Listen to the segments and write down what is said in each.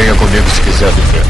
Venha comigo se quiser viver.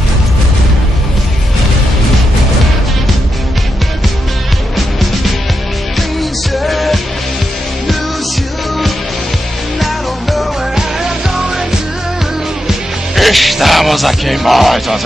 Estamos aqui em mais uma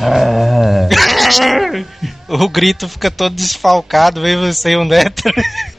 É. O grito fica todo desfalcado, vem você e o Neto.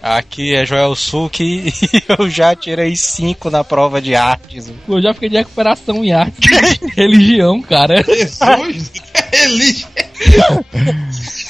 Aqui é Joel Suki e eu já tirei 5 na prova de artes. Eu já fiquei de recuperação em arte. Religião, cara. Jesus, religião.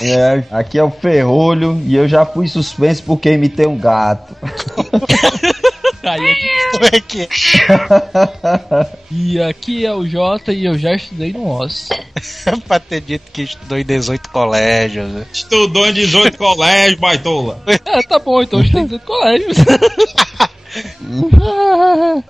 É, aqui é o Ferrolho e eu já fui suspenso porque imitei um gato. Aí Como é que é? E aqui é o Jota e eu já estudei no OS. pra ter dito que estudou em 18 colégios. né? Estudou em 18 colégios, baitola. É, tá bom, então eu estudei em 18 colégios.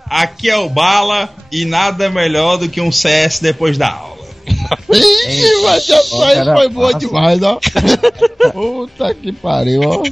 Aqui é o Bala e nada melhor do que um CS depois da aula. Ixi, mas essa aí cara, foi boa passa. demais, ó. Puta que pariu, ó.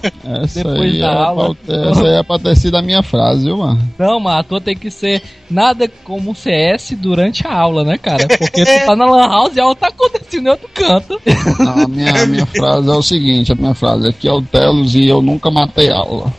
Essa Depois aí, da é aula. pra, essa aí é pra ter sido a minha frase, viu, mano? Não, mas a tua tem que ser nada como um CS durante a aula, né, cara? Porque tu tá na Lan House e a aula tá acontecendo em outro canto. Não, a minha, a minha frase é o seguinte, a minha frase aqui é o Telos e eu nunca matei aula.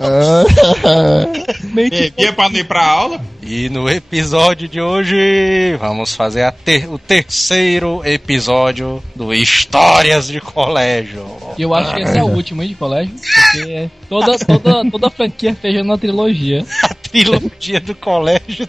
É, Bebia pra não ir pra aula? E no episódio de hoje vamos fazer a ter- o terceiro episódio do Histórias de Colégio. eu acho que esse é o último hein, de colégio. Porque toda, toda, toda a franquia fez uma trilogia. A trilogia do colégio.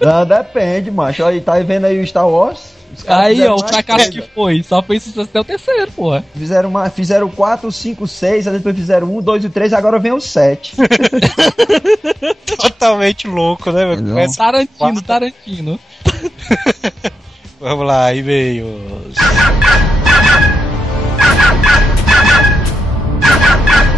Não, depende, macho. Olha, tá vendo aí o Star Wars? Aí, ó, o fracasso que foi. Só fez sucesso até o terceiro, porra. Fizeram, uma, fizeram 4, 5, 6, aí depois fizeram 1, 2 e 3, agora vem o 7. Totalmente louco, né? meu? Tarantino, Tarantino. Vamos lá, e-mails.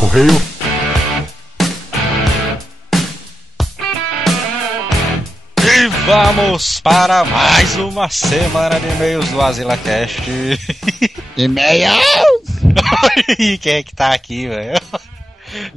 Correio. Vamos para mais uma semana de e-mails do AsilaCast. e-mail! e quem é que tá aqui, velho?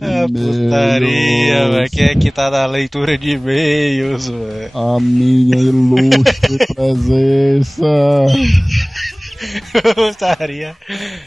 Ah, E-mails. putaria, velho. Quem é que tá na leitura de e-mails, velho? A minha ilustre presença. Putaria.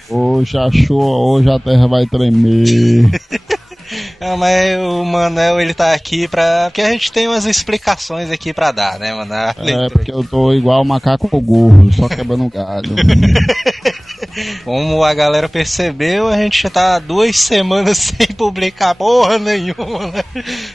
Hoje achou, hoje a terra vai tremer. Mas o Manel, ele tá aqui pra... Porque a gente tem umas explicações aqui pra dar, né, mano? A É, leitura. porque eu tô igual macaco gorro, só quebrando galho. Como a galera percebeu, a gente tá duas semanas sem publicar porra nenhuma, né?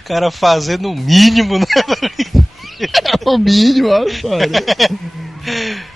O cara fazendo o mínimo, né? É o mínimo, cara.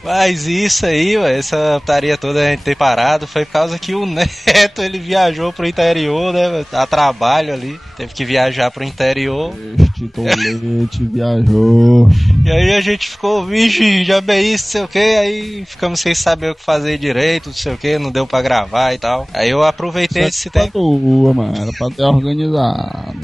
Mas isso aí, ué, essa putaria toda a gente ter parado foi por causa que o Neto ele viajou pro interior, né? A trabalho ali, teve que viajar pro interior. Este tolete viajou. E aí a gente ficou, vixe, já bem isso, sei o que, aí ficamos sem saber o que fazer direito, não sei o que, não deu pra gravar e tal. Aí eu aproveitei esse é tempo. tua, mano. Era pra ter organizado.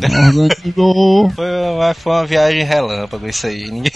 Organizou. Foi, mas foi uma viagem relâmpago isso aí. Ninguém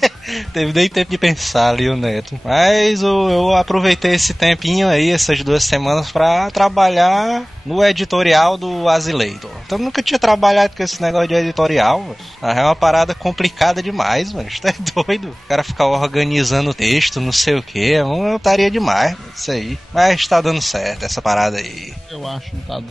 teve nem tempo de pensar ali o Neto. Mas o- eu aproveitei esse tempinho aí, essas duas semanas, pra trabalhar no editorial do Azileitor. Então eu nunca tinha trabalhado com esse negócio de editorial. Ah, É uma parada complicada demais, mano. Isso é doido. O cara ficar organizando o texto, não sei o que. Eu estaria demais, mano, isso aí. Mas tá dando certo essa parada aí. Eu acho que não tá dando.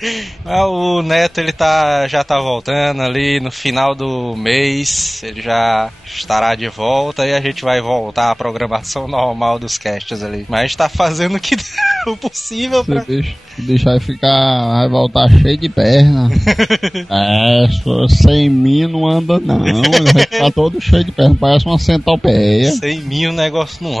Ah, o Neto ele tá já tá voltando ali no final do mês, ele já estará de volta e a gente vai voltar à programação normal dos casts ali. Mas tá fazendo o que o possível Você pra deixa, deixa aí ficar. Vai voltar cheio de perna. é, sem mim não anda não. Ele vai ficar todo cheio de perna. Parece uma centopeia. sem mim o negócio não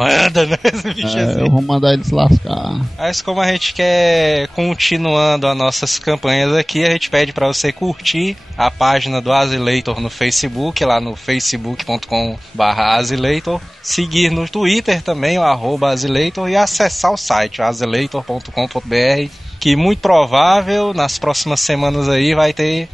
anda, né? Esse bicho É, assim. eu vou mandar ele se lascar. Mas como a gente quer continuando as nossas campanhas aqui, a gente pede pra você curtir a página do Azileitor no Facebook, lá no facebook.com Azileitor, seguir no Twitter também, o arroba Azileitor, e acessar o site, o azileitor.com.br, que muito provável, nas próximas semanas aí, vai ter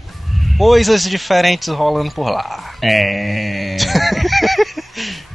coisas diferentes rolando por lá. É.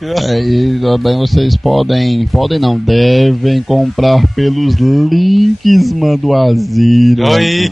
É, e também vocês podem, podem não, devem comprar pelos links, mano, do asilo. Oi!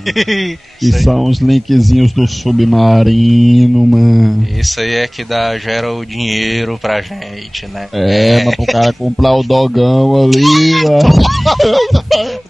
Que são os linkzinhos do submarino, mano. isso aí é que dá, gera o dinheiro pra gente, né? É, mas pro cara comprar o dogão ali, mano.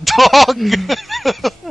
Dog!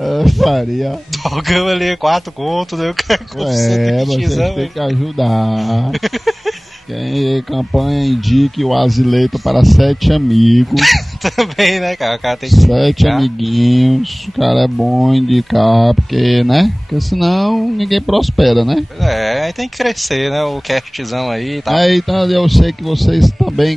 É, faria. Dogão ali, quatro contos, né? O cara com É, X, têm que ajudar. Quem campanha indique o Azileito para sete amigos, também, né, cara? O cara tem que. sete indicar. amiguinhos. O cara é bom indicar, porque, né? Porque senão ninguém prospera, né? É, aí tem que crescer, né? O castzão aí e tal. Aí então eu sei que vocês também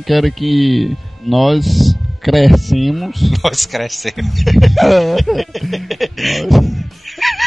querem que nós crescemos. Nós crescemos.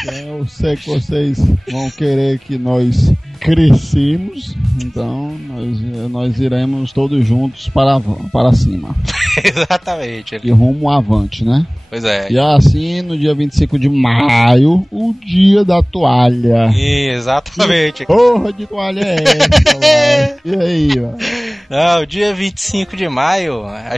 Eu sei que vocês vão querer que nós crescemos, então nós, nós iremos todos juntos para, para cima. Exatamente. E rumo avante, né? Pois é. E assim, no dia 25 de maio, o dia da toalha. Exatamente. Porra de toalha é essa? E aí, ó? Não, dia 25 de maio, a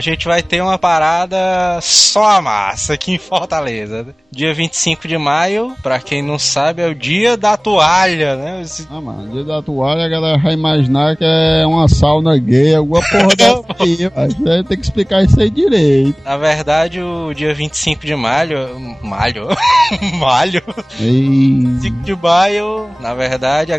gente vai ter uma parada só a massa aqui em Fortaleza. né? Dia 25 de maio, pra quem não sabe, é o dia da toalha, né? Esse- Ah, mano, dia da toalha a galera vai imaginar que é uma sauna gay, alguma porra dessa aí, mas ter que explicar isso aí direito. Na verdade, o dia 25 de maio. Malho? Malho? E... 25 de maio, na verdade, a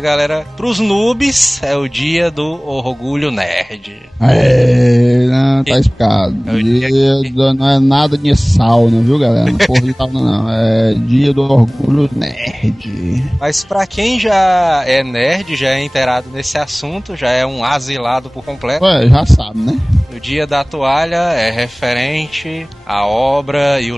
galera. Pros noobs, é o dia do orgulho nerd. É, não, tá explicado. É o Dia do- não é nada de sauna, viu, galera? Não é porra de sauna, não. É dia do orgulho nerd. Mas pra quem já é nerd, já é inteirado nesse assunto, já é um asilado por completo. Ué, já sabe, né? O Dia da Toalha é referente à obra e o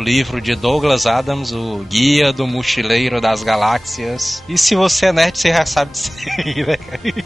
livro de Douglas Adams, o Guia do Mochileiro das Galáxias. E se você é nerd, você já sabe disso aí, né?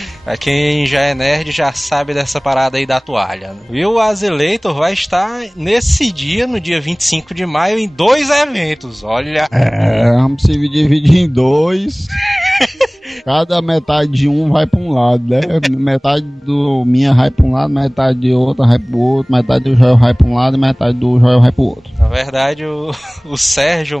Pra quem já é nerd, já sabe dessa parada aí da toalha. E o Azileitor vai estar nesse dia, no dia 25 de maio, em dois eventos. Olha, É, vamos se dividir em dois. Cada metade de um vai pra um lado, né? Metade do minha vai pra um lado, metade de outra vai pro outro, metade do Joel vai pra um lado e metade do Joel vai pro outro. na verdade, o, o Sérgio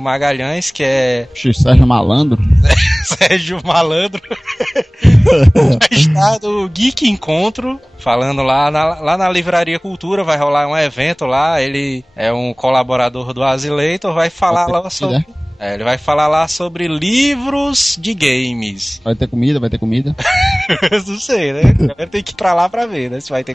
Magalhães, que é X Sérgio Malandro. Sérgio Malandro está do Geek Encontro, falando lá na, lá na Livraria Cultura, vai rolar um evento lá, ele é um colaborador do Asileitor, vai falar lá sobre... É, ele vai falar lá sobre livros de games. Vai ter comida, vai ter comida. Não sei, né? Tem que ir pra lá pra ver, né? Se vai ter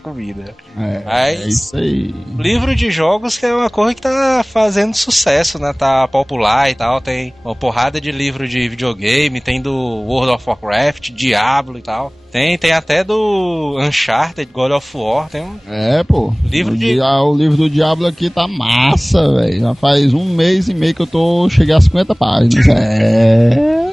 comida. É, Mas- é isso aí. Livro de jogos que é uma coisa que tá fazendo sucesso, né? Tá popular e tal. Tem uma porrada de livro de videogame, tem do World of Warcraft, Diablo e tal. Tem, tem até do Uncharted, God of War. Tem um É, pô. Livro o, de- dia- o livro do Diablo aqui tá massa, velho. Já faz um mês e meio que eu tô. Cheguei a 50 páginas. É.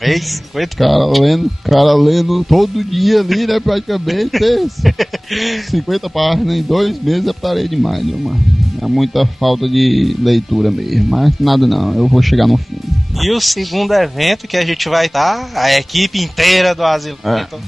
mês. Coisa- Cara lendo, cara lendo todo dia ali, né? Praticamente. Esse 50 páginas em dois meses eu parei demais, viu, mano? É muita falta de leitura mesmo. Mas nada não, eu vou chegar no fim. E o segundo evento que a gente vai estar, a equipe inteira do Asilo É. Então,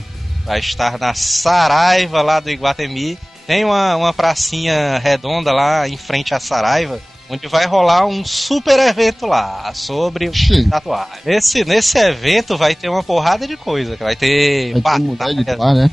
vai estar na Saraiva lá do Iguatemi. Tem uma, uma pracinha redonda lá em frente à Saraiva, onde vai rolar um super evento lá sobre Oxi. tatuagem. Nesse, nesse evento vai ter uma porrada de coisa. que Vai ter Vai ter de né?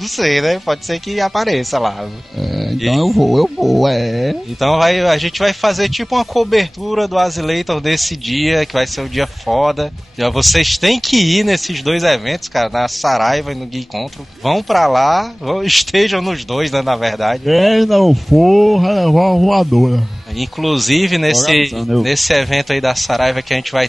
Não sei, né? Pode ser que apareça lá. É, então eu vou, eu vou, é. Então vai, a gente vai fazer tipo uma cobertura do Azileitor desse dia, que vai ser um dia foda. Já vocês têm que ir nesses dois eventos, cara, na Saraiva e no Gui Encontro. Vão pra lá, vão- estejam nos dois, né, na verdade. Quem não for, vai levar uma voadora. Inclusive nesse, nesse evento aí da Saraiva que a gente vai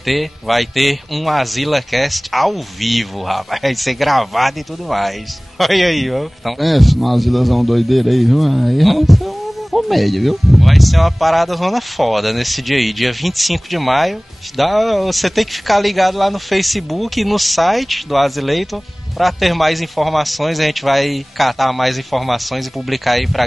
ter, vai ter um AsilaCast ao vivo, rapaz. Vai ser gravado e tudo mais. Olha aí, ó. Então Pensa numa asilazão doideira aí, viu? Aí vai ser uma comédia, viu? Vai ser uma parada zona foda nesse dia aí, dia 25 de maio. Dá, você tem que ficar ligado lá no Facebook e no site do Azileitor pra ter mais informações. A gente vai catar mais informações e publicar aí pra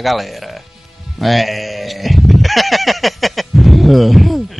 galera. É.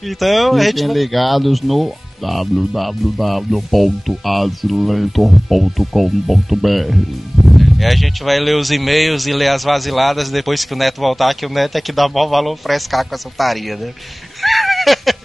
Então, a gente Fiquem ligados no www.asilentor.com.br E a gente vai ler os e-mails e ler as vaziladas depois que o Neto voltar, que o Neto é que dá maior valor frescar com essa putaria, né?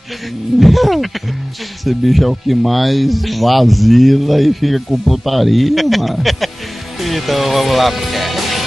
Esse bicho é o que mais vacila e fica com putaria, mano. Então vamos lá pro cast.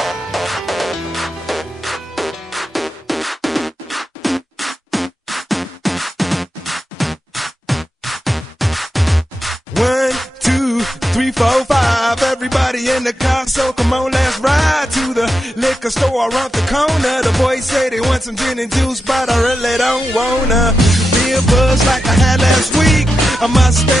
I must stay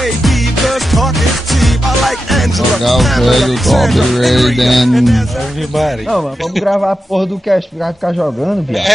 Jogar o Pamela, velho Sandra, Top and Rita, Raiden. Não, mano, vamos gravar a porra do cast, vai ficar jogando, viado.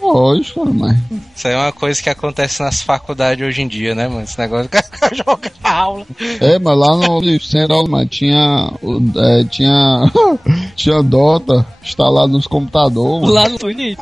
Lógico, mas. Isso aí é uma coisa que acontece nas faculdades hoje em dia, né, mano? Esse negócio de ficar jogando aula. É, mas lá no Central, mas tinha. É, tinha. tinha Dota instalado nos computadores. Lá no Twitch.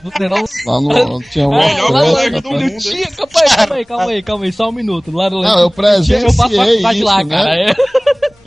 Lá no. Tinha uma Melhor lá no colégio festa, do rapaz. mundo. Tinha, calma aí, calma aí, calma aí, calma aí, só um minuto. Lá no Não, eu presenciei Eu faço faculdade lá, né? cara. É.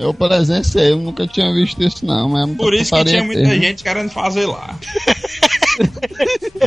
Eu presenciei, eu nunca tinha visto isso não, mas é Por isso que tinha muita mesmo. gente querendo fazer lá.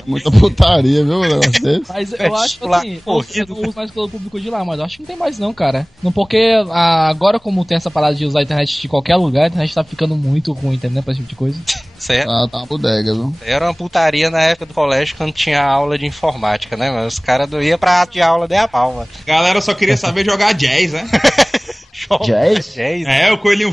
Muita putaria, viu, o negócio desse? Mas eu acho assim, corrido. eu não uso mais pelo público de lá, mas eu acho que não tem mais não, cara. Não porque ah, agora como tem essa parada de usar a internet de qualquer lugar, a internet tá ficando muito ruim, entendeu? Pra esse tipo de coisa. Isso aí Tá, tá uma bodega, viu? era uma putaria na época do colégio quando tinha aula de informática, né, mano? Os caras não iam pra de aula de a pau, mano. Galera só queria saber jogar jazz, né? Jazz? Jazz. É, o coelhinho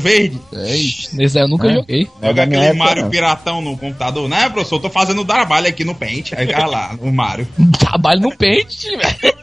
verde. É isso. Esse aí eu nunca É. joguei. É minha aquele época, Mario não. piratão no computador. Né, professor? Tô fazendo trabalho aqui no Paint. Aí cara lá, no Mario. Trabalho no pente, velho.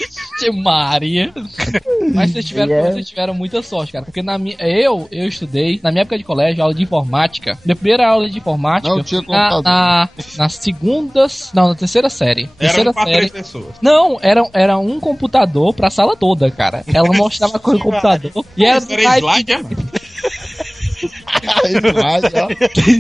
Maria. Mas vocês tiveram, é- vocês tiveram muita sorte, cara. Porque na minha, eu, eu estudei, na minha época de colégio, aula de informática. Minha primeira aula de informática Não tinha na, computador. na, na segunda. Não, na terceira série. Terceira Era pra série. três pessoas. Não, era, era um computador pra sala toda, cara. Ela mostrava com o computador. E era, do era slide, é,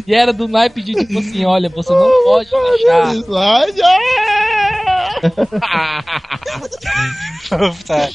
e era do naipe de tipo assim: olha, você não pode. Slide, Tá.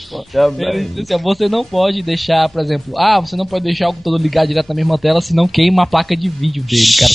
Ele disse assim, ó, você não pode deixar, por exemplo, ah, você não pode deixar o computador ligado direto na mesma tela, senão queima a placa de vídeo dele, cara.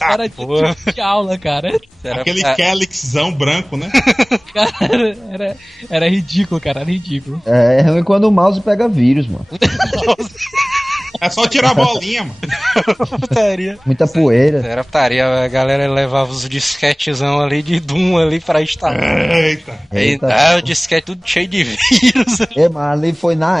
Era tipo porra. de aula, cara. Era Aquele Calyxzão branco, né? Cara, era, era ridículo, cara, era ridículo. É, é ruim quando o mouse pega vírus, mano. É só tirar a bolinha, mano. putaria. Muita poeira. Era putaria, a galera levava os disquetezão ali de Doom ali pra instalar. Eita. Aí, Eita. ah, o disquete tudo cheio de vírus. É, mas ali foi na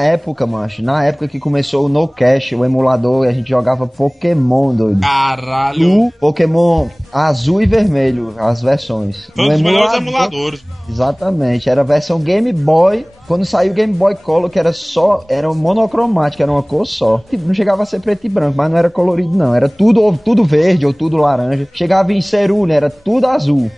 época, macho. Na época que começou o No Cash, o emulador, e a gente jogava Pokémon, doido. Caralho. O Pokémon azul e vermelho, as versões. Foi um No dos melhores emulador- emuladores. Exatamente, era a versão Game Boy. Quando saiu o Game Boy Color, que era só, era monocromático, era uma cor só. Tipo, Não chegava a ser preto e branco, mas não era colorido não. Era tudo, ou tudo verde ou tudo laranja. Chegava em cerulha, era tudo azul.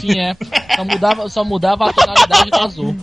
Sim, é. Só mudava, só mudava a tonalidade do azul.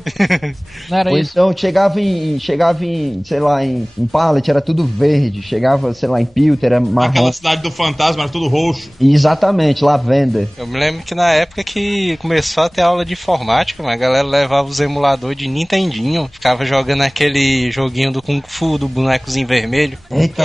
Não era Ou isso? então chegava em, chegava em, sei lá, em, em pallet, era tudo verde. Chegava, sei lá, em Pilter, era marrom. Aquela cidade do fantasma era tudo roxo. Exatamente, lavender. Eu me lembro que na época que começou a ter aula de informática, mas a galera levava os emuladores de Nintendinho, ficava jogando aquele joguinho do Kung Fu, do bonecozinho vermelho. Eita,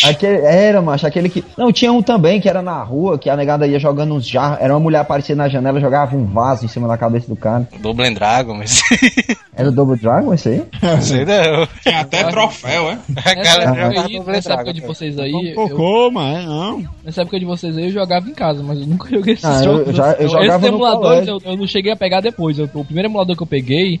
aquele, era, macho, aquele que. Não, tinha um também que era na rua, que a negada ia jogando uns jarros. Era uma mulher aparecia na janela, jogava um vaso em cima da cabeça do cara. Double Dragon, mas. Era o Double Dragon esse aí? Não sei não. Tinha até troféu, é? Nessa época, aí, nessa época de vocês aí, Um eu, cocô, mas não. nessa época de vocês aí eu jogava em casa, mas eu nunca joguei esses Ah, eu jogos. já- eu Esses jogava no emuladores eu, eu não cheguei a pegar depois. Eu- o primeiro emulador que eu peguei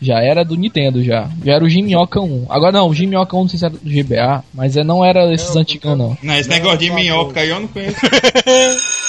já era do Nintendo já. Já era o Gimioca 1. Agora não, o Gimioca 1 não sei se era do GBA, mas é, não era esses antigos não. Não, esse negócio de minhoca aí eu não conheço.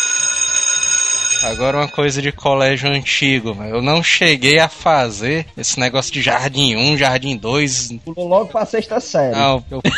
Agora uma coisa de colégio antigo, mas eu não cheguei a fazer esse negócio de jardim 1, jardim 2. Pulou logo pra sexta série. Não, eu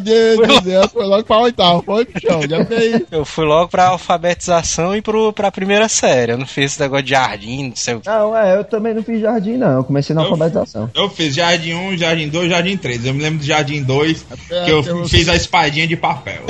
De Deus, foi logo pra oitavo, foi pro chão, já fez. Eu fui logo pra alfabetização e pro, pra primeira série. Eu não fiz esse negócio de jardim, não sei o que. Não, é, eu também não fiz jardim, não. Eu comecei na Eu- alfabetização. Eu fiz Jardim 1, Jardim 2, Jardim 3. Eu me lembro do Jardim 2, É, que eu fiz a espadinha de papel.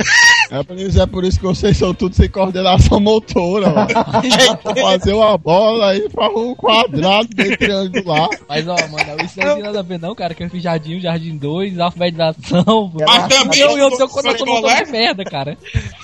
É por isso, é por isso que vocês são tudo sem coordenação motora, mano. Pra fazer uma bola aí pra um quadrado bem triangular. Mas, ó, mano, isso não tem nada a ver, não, cara. Que eu fiz jardim 1, jardim 2, alfabetização. Mas também eu, eu, eu eu, eu de merda, cara. É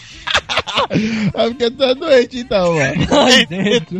porque tu é doente então, mano. Aí dentro.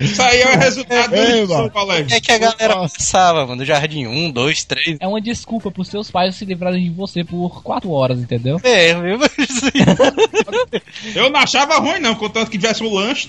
Isso aí é o resultado Ei, do colégio. que, é que a galera pensava, mano? Do jardim 1, 2, 3. É uma desculpa pros seus pais se livrarem de você por 4 horas, entendeu? É, viu? Eu não achava ruim, não, contanto que tivesse um lanche.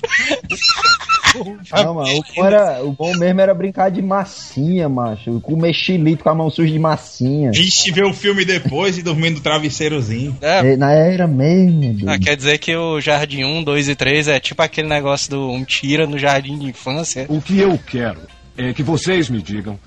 Não, mano, o bom, era, o bom mesmo era brincar de massinha, macho. Comer chilito com a mão suja de massinha. Ixi, ver o filme depois e dormir no travesseirozinho. É, É, Na era mesmo, Ah, quer dizer que o Jardim 1, 2 e 3 é tipo aquele negócio do um tira no jardim de infância. O que eu quero é que vocês me digam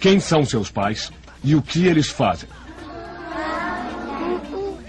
quem são seus pais e o que eles fazem.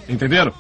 Entenderam?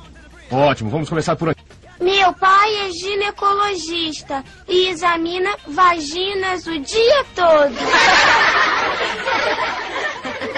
Ótimo, vamos começar por aqui. Meu pai é ginecologista e examina vaginas o dia todo.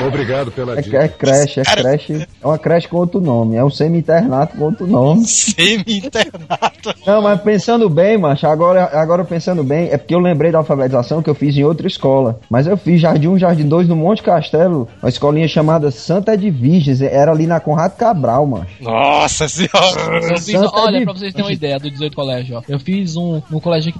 Obrigado pela É, dica. é creche, é creche. É uma creche com outro nome. É um semi-internato com outro nome. Semi-internato. Não, mas pensando bem, macho, agora, agora pensando bem, é porque eu lembrei da alfabetização que eu fiz em outra escola. Mas eu fiz Jardim 1, Jardim 2 no Monte Castelo, uma escolinha chamada Santa de Virgens. Era ali na Conrado Cabral, macho. Nossa senhora. Fiz, olha, pra vocês terem uma ideia do 18 colégio, ó. Eu fiz um no colégio aqui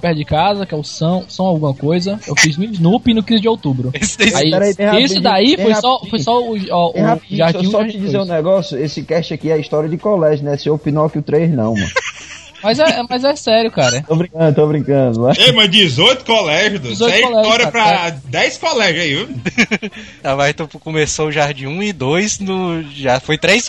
perto de casa, que é o São, São alguma coisa. Eu fiz no Snoopy no 15 de outubro. Esse daí- Aí, Peraí, bem isso daí foi só, rapidinho. foi só o, ó, Bem o rapidinho, jardim deixa eu só jardim te dizer um negócio. Esse cast aqui é história de colégio, né? Seu Pinóquio 3 não, mano. Mas é, mas é sério, cara. Tô brincando, tô brincando. Vai. Ei, mas 18 colégios, Dudu. Isso 18 é colégios, história cara. pra 10 colégios aí, viu? Ah, mas tu começou o Jardim 1 e 2 no. Já foi três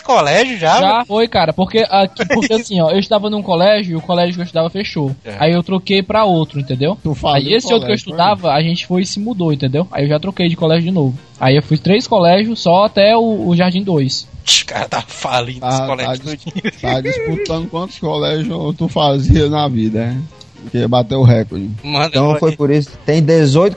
colégios já? Já foi, cara, porque aqui, porque assim, ó, eu estava num colégio e o colégio que eu estudava fechou. É. Aí eu troquei pra outro, entendeu? Aí esse outro que eu colégio, foi? estudava, a gente foi e se mudou, entendeu? Aí eu já troquei de colégio de novo. Aí eu fui três colégios só até o, o Jardim 2. Os caras tá falindo os Tá, colégios tá, dis- tá disputando quantos colégios tu fazia na vida, né? Porque bateu o recorde. Mano, Então foi por isso. Tem 18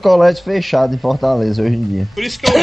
colégios fechados em Fortaleza hoje em dia. Por isso que eu vi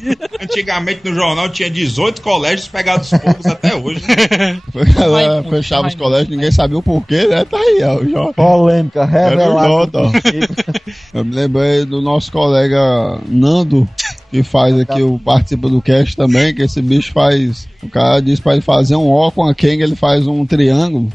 antiga- antigamente no jornal tinha 18 colégios pegados fogos até hoje. Ela fechava os colégios, ninguém sabia o porquê, né? Tá aí, ó. o. Polêmica, o revelada. Eu me lembrei do nosso colega Nando, que faz aqui, o participa do cast também, que esse bicho faz. O cara diz pra ele fazer um O com a Kang, ele faz um triângulo.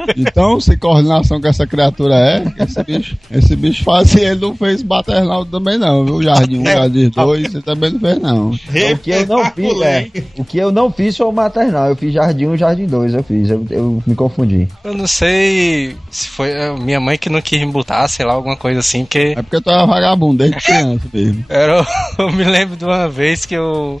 Então, sem coordenação que essa criatura é, esse bicho, esse bicho faz e ele não fez maternal também não, viu? Jardim 1, Jardim 2, ele também não fez não. O que eu não fiz, é, o que eu não fiz foi o maternal. Eu fiz Jardim 1 e Jardim 2, eu fiz. Eu, eu me confundi. Eu não sei se foi a minha mãe que não quis me botar, sei lá, alguma coisa assim, porque É porque tu era vagabundo desde criança mesmo. era, eu me lembro de uma vez que o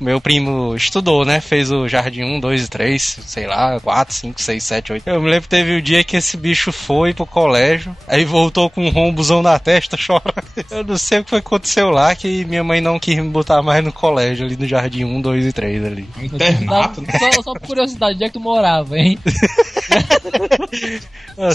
meu primo estudou, né? Fez o Jardim 1, 2 e 3, sei lá, 4, 5, 6, 7, 8. Eu me lembro que teve o dia que esse bicho foi pro colégio, aí voltou com um rombozão na testa, chorando. Eu não sei o que foi que aconteceu lá, que minha mãe não quis me botar mais no colégio, ali no Jardim 1, 2 e 3 ali. Internato, né? Só, só por curiosidade, onde é que tu morava, hein?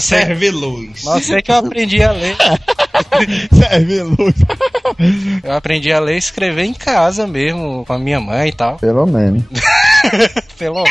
Sei, Serve luz. mas eu sei que eu aprendi a ler. Serve luz. Eu aprendi a ler e escrever em casa mesmo, com a minha mãe e tal. Pelo menos. Pelo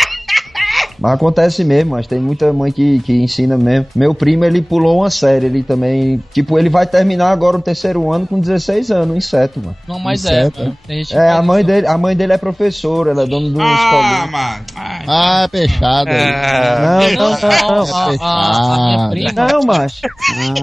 Mas acontece mesmo, mas tem muita mãe que, que ensina mesmo. Meu primo, ele pulou uma série, ele também. Tipo, ele vai terminar agora o terceiro ano com 16 anos, inseto, mano. Não, mas Inseto, é. mano. É, a mãe isso. dele, a mãe dele é professora, ela é dona de uma Ah, mano. Ai, Ah, peixada aí. Ah, Não, não, não, não. a, a- a minha prima. Não, macho.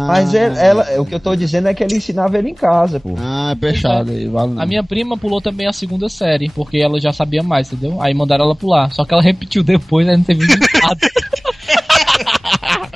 Ah, Mas ele- ela, o que eu tô dizendo é que ele ensinava ele em casa, pô. Ah, peixada aí, valeu. A minha prima pulou também a segunda série, porque ela já sabia mais, entendeu? Aí mandaram ela pular. Só que ela repetiu depois, não teve nada.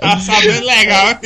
tá sabendo legal.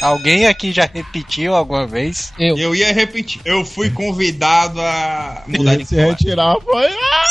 Alguém aqui já repetiu alguma vez? Eu. Eu ia repetir. Eu fui convidado a mudar de se colégio. retirar foi. Ah!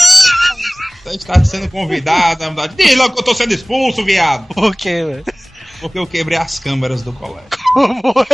Você está sendo convidado a mudar de. Diz logo que eu tô sendo expulso, viado. Por quê, velho? Porque eu quebrei as câmeras do colégio.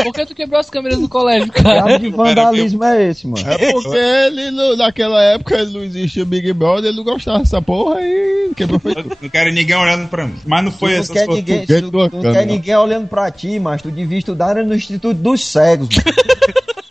Por que tu quebrou as câmeras do colégio, Que cara? diabo de vandalismo é esse, mano? É porque ele, no- naquela época, ele não existia o Big Brother, ele não gostava dessa porra e quebrou foi tudo. Não quero ninguém olhando pra mim. Mas não foi Tu não essas quer coisas. ninguém, tu, tu não quer ninguém olhando pra ti, mas tu devia estudar no Instituto dos Cegos, mano.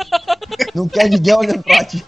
Não quer ninguém olhando pra ti.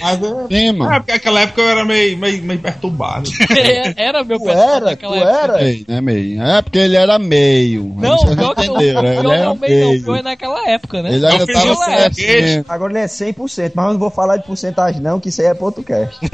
Mas é, Sim, é, mano. porque naquela época eu era meio, meio, meio perturbado. É, Era meu Tu personagem era, tu época. era. Meio, né, meio? É porque ele era meio. Não, Vocês pior que eu, né? pior Ele não, era meio não, meio. pior é naquela época, né? Ele ainda Eu fiz tava foguete. crescendo. Agora ele é 100%, mas eu não vou falar de porcentagem não, que isso aí é podcast.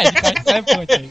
É, de cara, é ponte aí.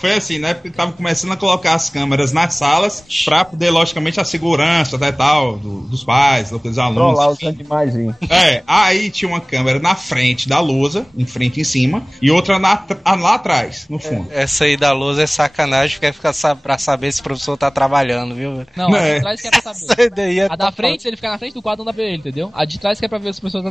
Foi assim, né? Porque tava começando a colocar as câmeras nas salas pra poder, logicamente, a segurança até tal, do- dos pais, dos alunos. Trollar os animaizinhos. É, aí tinha uma câmera na frente da lousa, em frente e em cima, e outra na, lá atrás, no fundo. Essa aí da lousa é sacanagem, quer ficar sa- pra saber se o professor tá trabalhando, viu? Não, a É. de trás que é pra saber. Daí é A da frente, se ele ficar na frente do quadro, não dá pra ver ele, entendeu? A de trás que é pra ver se a pessoa tá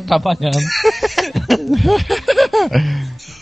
trabalhando.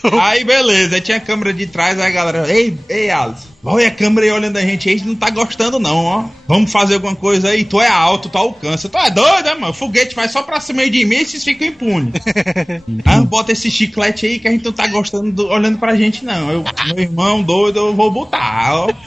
Aí beleza, aí tinha a câmera de trás, aí a galera, ei, ei, Alisson, olha a câmera aí olhando a gente aí, a gente não tá gostando não, ó. Vamos fazer alguma coisa aí, tu é alto, tu alcança. Tu é doido, né, mano? Foguete vai só pra cima aí de mim e vocês ficam impunes. ah, bota esse chiclete aí que a gente não tá gostando, do- olhando pra gente não. Eu, meu irmão doido, eu vou botar, ó.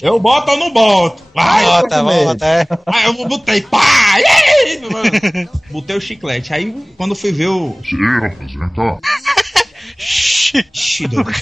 Eu boto ou não boto? Vai! Bota, bota, é. Aí eu botei, pá! Botei o chiclete. Aí quando fui ver o. Ei, rapaz, vem cá. Doido.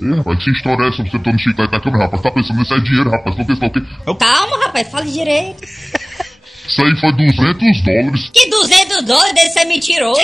Ei, rapaz, que história é essa? Você tá no chiclete na câmera, rapaz? Tá pensando nisso é dinheiro, rapaz. Não pensa o quê? Calma, rapaz, fale direito. Isso aí foi 200 dólares. Que 200 dólares desse é mentiroso?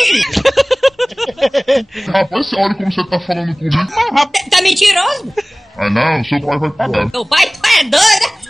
Rapaz, olha como você tá falando comigo. Tá- Tá mentiroso? Ah, não, seu pai vai pagar. Meu pai, tu é doido?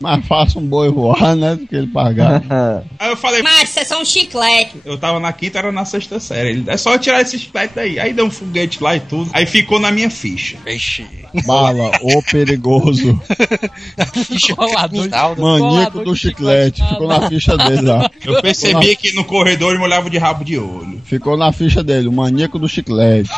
Mas faça um boi voar, né? Do que ele pagar. Aí eu falei, Mas isso é só um chiclete. eu tava na quinta, era na sexta série. Ele, é só tirar esse chiclete daí. Aí deu um foguete lá e tudo. Aí ficou na minha ficha. Vixe. Bala, ô perigoso. Colador Maníaco Colador do chiclete. Ficou na ficha dele lá. Eu percebi que no corredor ele me olhava de rabo de olho. Ficou na ficha dele, o maníaco do chiclete.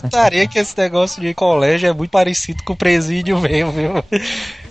Putaria que esse negócio de colégio é muito parecido com o presídio mesmo, viu?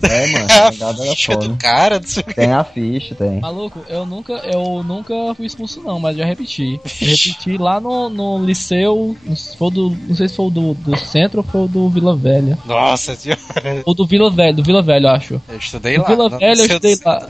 É, mano, É a a era ficha do foda. cara. Tem a ficha, tem. Maluco, eu nunca, eu nunca fui expulso não, mas já repeti. Eu repeti lá no, no liceu, não sei se foi do, não sei se foi o do, do centro ou foi o do Vila Velha. Nossa senhora. Ou do Vila Velha, do Vila Velha, eu acho. Eu estudei Do lá. Vila Velha eu estudei do lá.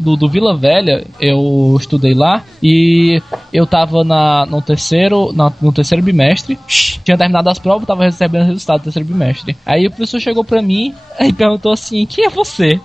do, do Vila Velha eu estudei lá e eu tava na, no terceiro na- no terceiro bimestre. Tinha terminado as provas, tava recebendo o resultado do terceiro bimestre. Aí o professor chegou pra mim e perguntou assim: Quem é você?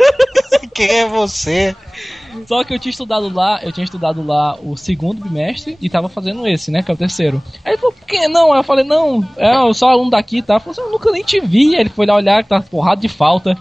Quem é você? Só que eu tinha estudado lá, eu tinha estudado lá o segundo bimestre e tava fazendo esse, né? Que é o terceiro. Aí ele falou, por que não? Aí eu falei, não, é, eu sou aluno daqui, tá? Ele falou assim, eu nunca nem te vi. Aí ele foi lá olhar, tá porrada de falta.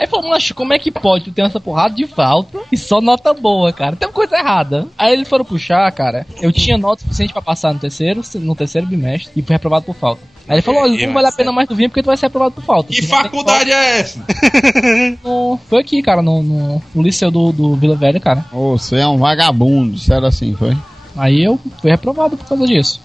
Aí ele falou, macho, como é que pode tu ter essa porrada de falta e só nota boa, cara? Tem uma coisa errada. Aí eles foram puxar, cara. Eu tinha nota suficiente pra passar no terceiro, no terceiro bimestre e fui reprovado por falta. Aí ele falou, olha, não vale a pena é- mais tu vir porque tu vai ser reprovado por falta. Que faculdade é essa? no- Foi aqui, cara, no, no, no liceu do, do Vila Velha, cara. Ô, Você é um vagabundo, disseram assim, foi? Aí eu fui reprovado por causa disso.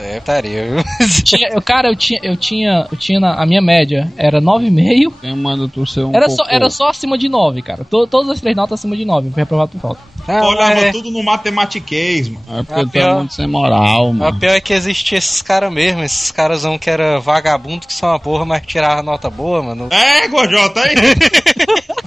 Isso é putaria, viu? Tinha- eu, cara, eu tinha, eu tinha, eu tinha na, a minha média era 9,5. Quem manda tu ser um Era só, cocô? era só acima de 9, cara. To- todas as três notas acima de 9, fui reprovado por falta. Ah, Olhava mas- tudo no matematiquês, mano. É porque tu é pior- muito sem moral, O mano. pior é que existia esses caras mesmo, esses caras que era vagabundo que são uma porra, mas tirava nota boa, mano. É, Gojota, aí.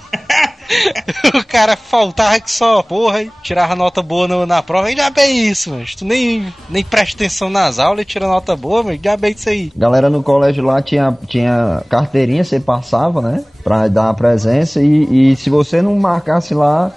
O cara faltava que só porra e tirava nota boa no- na prova. Ainda bem isso, mano. Tu nem, nem presta atenção nas aulas e tira nota boa, mas ainda bem isso aí. Galera no colégio lá tinha, tinha carteirinha, você passava, né? Pra dar a presença e, e se você não marcasse lá,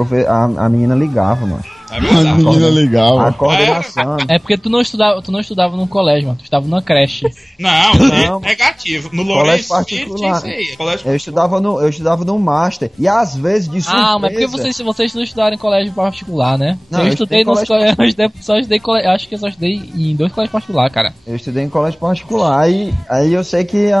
a, a menina ligava, mano. É A menina A legal. coordenação. É porque tu não estudava, tu não estudava no colégio, mano. Tu estava numa creche. Não, Não. negativo. No Colégio Lourenço particular. aí. Colégio Eu estudava no, eu estudava no Master. E às vezes, de surpresa... Ah, mas porque vocês, vocês não estudaram em colégio particular, né? Não, eu eu estudei estudei nos estudei, só estudei cole- acho que eu só estudei em dois colégios particulares, cara. Eu estudei em colégio particular. Aí, aí eu sei que a,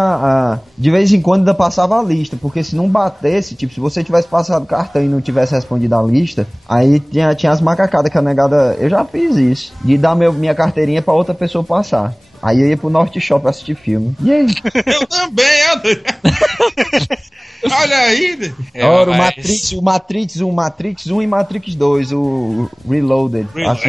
a- de vez em quando ainda passava a lista. Porque se não batesse, tipo, se você tivesse passado o cartão e não tivesse respondido a lista, aí tinha, tinha as macacada que a negada. Eu já fiz isso. De dar meu, minha carteirinha pra outra pessoa passar. Aí eu ia pro Norte Shop assistir filme. E aí? Eu também, eu... Olha aí. É, Ora, o Matrix, o Matrix 1, Matrix 1 e Matrix 2, o Reloaded. Assisti.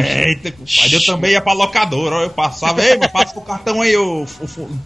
Eita, compadre, eu também ia pra locadora, ó, eu passava, ei, passa o cartão aí, o,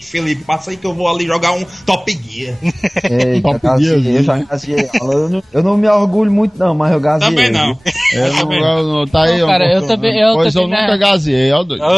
Felipe, passa aí que eu vou ali jogar um Top Gear. Eita, Top Gear, eu já gazeei ela. Eu não, eu não me orgulho muito, não, mas eu gazeei. Também não. Eu não, também. eu não- tá aí, Não, cara, eu ó, também- eu Pois eu também, nunca né? gazeei, ó, doido. Não,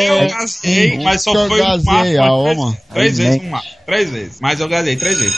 Eu é. gasei, mas só foi um gasei, mato, a três, vezes né? um três vezes, mas eu gasei três vezes.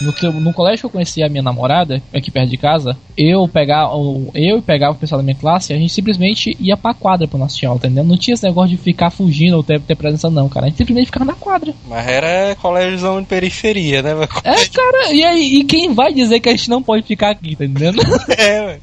No, teu- no colégio que eu conheci a minha namorada, aqui perto de casa, eu pegava, o- eu pegava o pessoal da minha classe e a gente simplesmente ia pra quadra pra nossa aula, entendeu? Não tinha esse negócio de ficar fugindo ou ter, ter presença, não, cara. A gente simplesmente ficava na quadra. Mas era colégiozão de periferia, né? É, cara, e aí, e quem vai dizer que a gente não pode ficar aqui, tá entendendo? É, ué.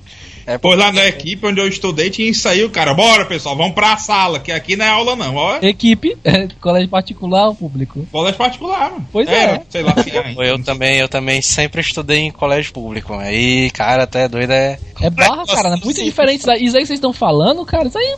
É Pois lá na equipe onde eu estudei tinha isso aí, o cara, bora pessoal, vamos pra sala, que aqui não é aula não, ó. Equipe, é, colégio particular ou público? Colégio particular, mano. Pois é. Sei lá, que é, Eu também, eu também sempre estudei em colégio público. Aí, cara, até doido é. É barra, cara, é muito diferente. Isso aí isso aí que vocês estão falando, cara, isso aí.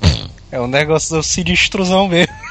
É um negócio do sinistrozão mesmo.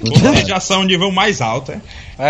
Vocês já são o nível mais alto, é.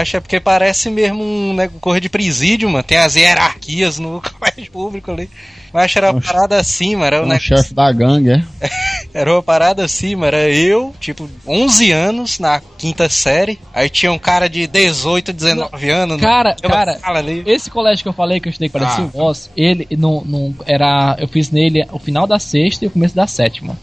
Acho é porque parece mesmo um correr de presídio, mano. Tem as hierarquias no colégio público ali. Mas acho que era uma parada assim, mano. Era, um O negócio- chefe da gangue, é? era uma parada assim, mano. Era eu, tipo, 11 anos na quinta série. Aí tinha um cara de 18, 19 anos. no- Cara, cara, esse colégio que eu falei que eu estudei que parecia Ah. o nosso, ele não, não era. Eu fiz nele o final da sexta e o começo da sétima.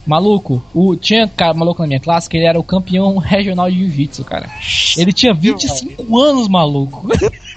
Maluco, o, tinha cara maluco na minha classe que ele era o campeão regional de jiu-jitsu, cara. Ele tinha 25 anos, maluco.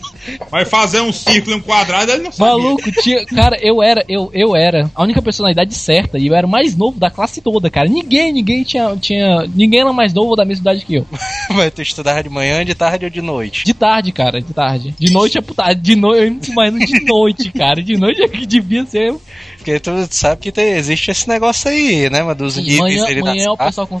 Vai fazer um círculo e um quadrado, ele não sabia. Maluco, tinha. Cara, eu era, eu, eu era a única pessoa na idade certa e eu era o mais novo da classe toda, cara. Ninguém, ninguém tinha. tinha ninguém era mais novo ou da mesma idade que eu. Mas tu estudava de manhã, de tarde ou de noite? De tarde, cara, de tarde. De noite é puta. De noite, imagino de noite, cara. De noite é que devia ser. Porque tu sabe que tem- existe esse negócio aí, né, mano? Dos níveis Manhã, ali manhã é o pessoal com-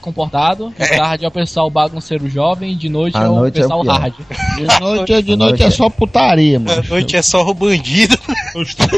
comportado, de tarde é o pessoal bagunceiro jovem, de noite À é o noite é o pessoal hard. De noite, de noite é só putaria, mano. A noite é só o bandido.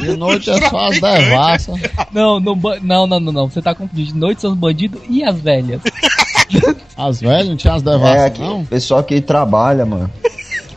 De noite é só as devassas. Não, não, não, não, não, não. Você tá confundindo. De noite são os bandidos e as velhas. As velhas não tinha as É, devassas, aqui, não? pessoal que trabalha, mano.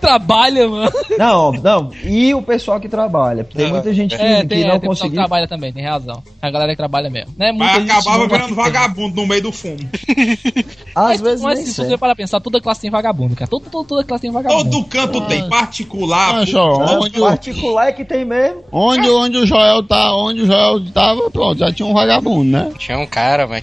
Que trabalha, mano. Não, não, e o pessoal que trabalha. Tem muita gente que, É, que tem, é, não tem pessoal que conseguiu. trabalha também, tem razão. A galera que trabalha mesmo. Né? Muita Mas gente acabava não virando vagabundo no meio do fumo. Às Mas, vezes mas nem se você para pensar, toda classe tem vagabundo, cara. Todo, todo- toda classe tem vagabundo. Todo canto tem, particular. Ah, onde, o- Particular é que tem mesmo. onde, onde o Joel tá, onde o Joel tava, pronto, já tinha um vagabundo, né? Tinha um cara, mas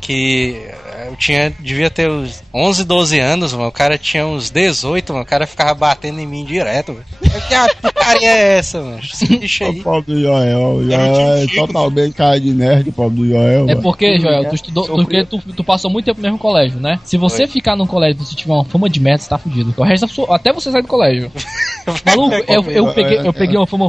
que eu tinha, devia ter uns 11, 12 anos, mano. O cara tinha uns 18, mano. O cara ficava batendo em mim direto, mano. Que putaria é essa, mano? Esse bicho O aí. pobre do Joel, o Joel é totalmente cara de nerd, o pobre do Joel. É porque, Joel, tu estudou, porque tu, tu passou muito tempo no mesmo colégio, né? Se você Foi. ficar num colégio e você tiver uma fama de merda, você tá fudido. O resto da sua- até você sair do colégio. Maluco, eu, eu, peguei, eu peguei uma fama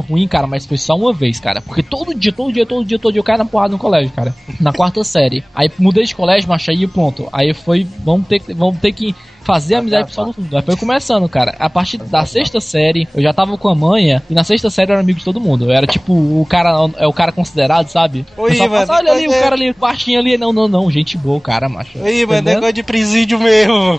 ruim, cara, mas foi só uma vez, cara. Porque todo dia, todo dia, todo dia, todo dia eu caí na porrada no colégio, cara. Na quarta série. Aí mudei de colégio, mas aí pronto. Aí foi, vamos ter, que- vamos ter que fazer amizade pessoal no fundo. Aí foi começando, cara. A partir da sexta série, eu já tava com a manha, e na sexta série eu era amigo de todo mundo. Eu era tipo o cara, é o cara considerado, sabe? Oi, mano, passa, olha ali, o cara ali, baixinho ali. Não, não, não, gente boa, o cara, macho. Aí, mano, negócio de presídio mesmo.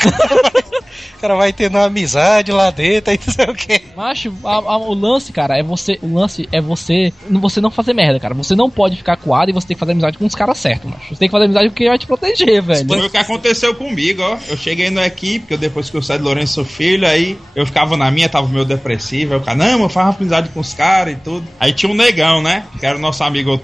O cara vai tendo uma amizade lá dentro, aí não sei o que. Macho, a- a- o lance, cara, é você. O lance é você. Você não fazer merda, cara. Você não pode ficar coado e você tem que fazer amizade com os caras certos, macho. Você tem que fazer amizade porque vai te proteger, velho. Foi o que aconteceu comigo, ó. Eu cheguei na equipe, porque eu, depois que eu saí de Lourenço Filho, aí eu ficava na minha, tava meio depressivo. Aí o cara, não, eu faço amizade com os caras e tudo. Aí tinha um negão, né? Que era o nosso amigo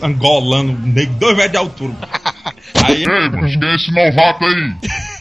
angolano, negro, dois metros de altura. Aí, Ei, mas quem é esse novato aí?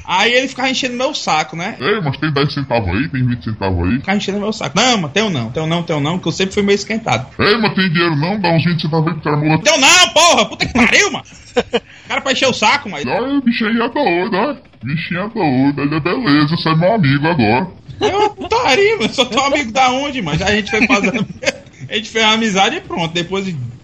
Aí ele ficava enchendo meu saco, né? Ei, mas tem 10 centavos aí? Tem 20 centavos aí? Ficava enchendo meu saco. Não, mas tenho não, tenho não, tenho não, que eu sempre fui meio esquentado. Ei, mas tem dinheiro não? Dá uns 20 centavos aí pro cara mula. Deu não, porra! Puta que pariu, mano! O cara pra encher o saco, mas. Olha, o bichinho é doido, ó. Bichinho é doido, ele é beleza, você é meu amigo agora. É uma putaria, mano. Sou teu amigo da onde, mano? Já a gente foi fazendo. A gente fez uma amizade e pronto. Depois de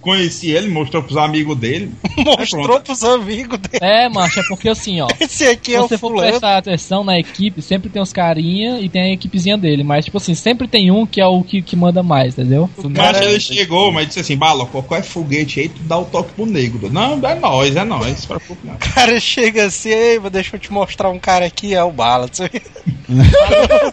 conheci ele, mostrou pros amigos dele. Mostrou pros amigos dele. É, macho, é porque assim, ó. Esse aqui Se é o você for fulano. prestar atenção na equipe, sempre tem os carinha e tem a equipezinha dele. Mas, tipo assim, sempre tem um que é o que, que manda mais, entendeu? Mas ele chegou, mas disse assim, Bala, qual é foguete aí, tu dá o toque pro negro. Não, é nóis, é não. O cara chega assim, ei, deixa eu te mostrar um cara aqui, é o Bala.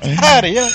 Putaria.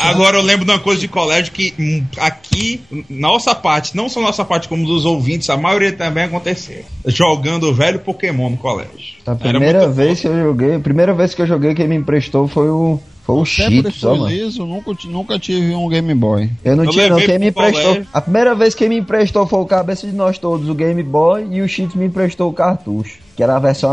Agora eu lembro de uma coisa de colégio que hum, aqui, nossa parte, não só nossa parte, como dos ouvintes, a maioria também aconteceu. Jogando o velho Pokémon no colégio. A primeira vez que eu joguei, a primeira vez que eu joguei, quem me emprestou foi o, foi o Sempre Cheetos, ó, foi mano. liso, nunca, nunca tive um Game Boy. Eu não Eu tinha não, quem me emprestou. colégio. A primeira vez que me emprestou foi o cabeça de nós todos, o Game Boy, e o Cheetos me emprestou o cartucho. Que era a versão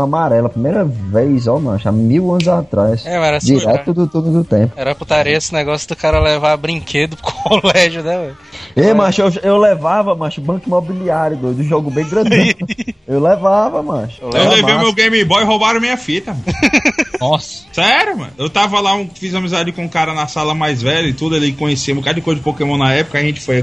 amarela, primeira vez, ó, mancha, há mil anos atrás. É, mas era assim, Direto do turno do tempo. Era putaria esse negócio do cara levar brinquedo pro colégio, né, velho? Ei, macho, eu, eu levava, macho, banco imobiliário, doido, um jogo bem grandão. eu levava, macho. Eu Era levei massa. meu Game Boy e roubaram minha fita. mano. Nossa. Sério, mano. Eu tava lá, um, fiz amizade com um cara na sala mais velho e tudo, ele conhecia um bocado de coisa de Pokémon na época, a gente foi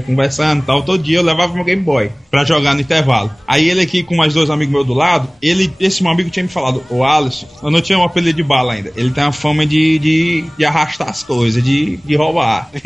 conversando e tal. Todo dia eu levava meu Game Boy pra jogar no intervalo. Aí ele aqui com mais dois amigos meus do lado, ele, esse meu amigo tinha me falado, o Alisson, eu não tinha um apelido de bala ainda. Ele tem uma fama de, de, de arrastar as coisas, de, de roubar.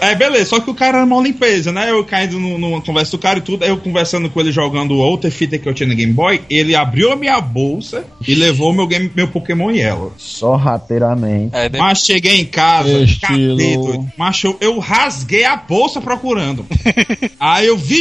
É, beleza, só que o cara era uma limpeza, né? Eu caindo no- numa conversa do cara e tudo, aí eu conversando com ele jogando outra fita que eu tinha no Game Boy, ele abriu a minha bolsa e levou meu, game, meu Pokémon Yellow. Só rateiramente. Aí, de- Mas cheguei em casa, Estilo. cadê, doido? Macho, eu, eu rasguei a bolsa procurando. Aí eu vi,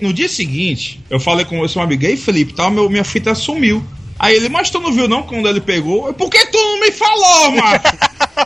no dia seguinte, eu falei com esse meu amigo, ei Felipe, tal, meu, minha fita sumiu. Aí ele, mas tu não viu não quando ele pegou? Eu, Por que tu não me falou, macho?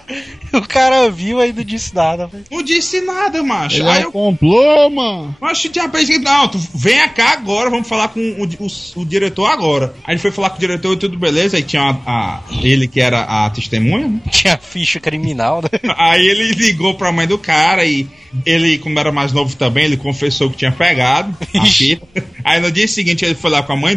o cara viu aí não disse nada. Não disse nada, macho. Ele Aí é eu complô, mano. Mas eu tinha pensado, não, tu vem cá agora, vamos falar com o, o- o diretor agora. Aí ele foi falar com o diretor e tudo beleza, aí tinha a, a- ele que era a testemunha, né? Tinha ficha criminal, né? Aí ele ligou pra mãe do cara e ele, como era mais novo também, ele confessou que tinha pegado a fita. Aí no dia seguinte ele foi lá com a mãe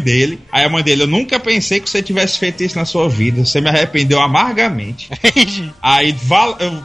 dele. Aí a mãe dele, eu nunca pensei que você tivesse feito isso na sua vida. Você me arrependeu amargamente. Aí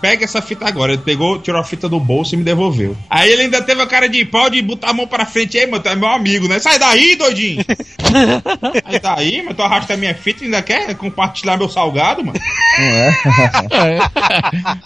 pega essa fita agora. Ele pegou, tirou a fita do bolso e me devolveu. Aí ele ainda teve a cara de pau de botar a mão pra frente. Ei, mano, tu é meu amigo, né? Sai daí, doidinho! Sai daí, mano, tu arrasta a minha fita e ainda quer compartilhar meu salgado, mano? Não é?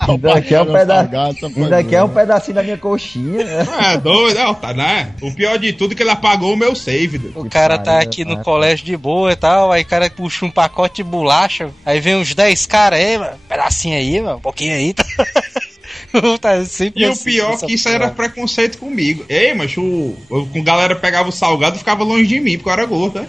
ainda quer um, peda ainda quer um pedacinho da minha coxinha. né? É doido, é, tá, né? O pior de tudo é que ele apagou o meu save. doido. O cara tá aqui no colégio de boa e tal, aí o cara puxa um pacote de bolacha, aí vem uns 10 caras aí, mano, pedacinho aí, mano, um pouquinho aí. Tá, tá E o assim, pior que isso era preconceito comigo. Ei, mas o, o, com a galera pegava o salgado e ficava longe de mim, porque eu era gordo, né?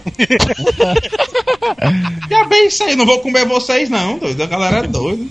Já bem isso aí, não vou comer vocês não, doido. A galera é doida.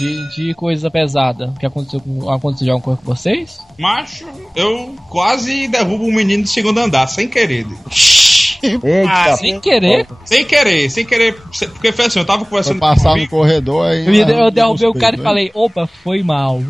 De, de coisa pesada que aconteceu com, aconteceu já coisa com vocês? Macho, eu quase derrubo um menino do segundo andar, sem querer. Eita, Ah, Sem querer. Sem querer, sem querer. Porque foi assim, eu tava Foi conversando passar com um no corredor aí. Eu, eu derrubei o cara e né? falei, opa, foi mal.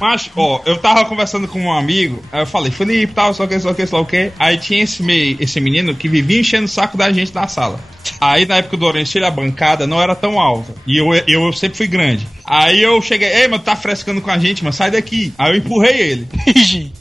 Mas, ó, eu tava conversando com um amigo, aí eu falei, Felipe, tal, só que, só que, só que. Aí tinha esse, me, esse menino que vivia enchendo o saco da gente na sala. Aí na época do Orange, a bancada não era tão alta. E eu, eu, sempre fui grande. Aí eu cheguei, ei, mano, tá frescando com a gente, mano, sai daqui. Aí eu empurrei ele.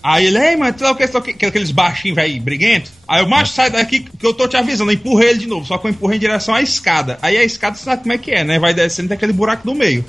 Aí ele, ei, mano, tu é o que, tu é o que, é aqueles baixinhos, velho, briguento. Aí eu, macho, sai daqui que eu tô te avisando. Eu empurrei ele de novo, só que eu empurrei em direção à escada. Aí a escada, você sabe como é que é, né? Vai descendo, tem aquele buraco no meio.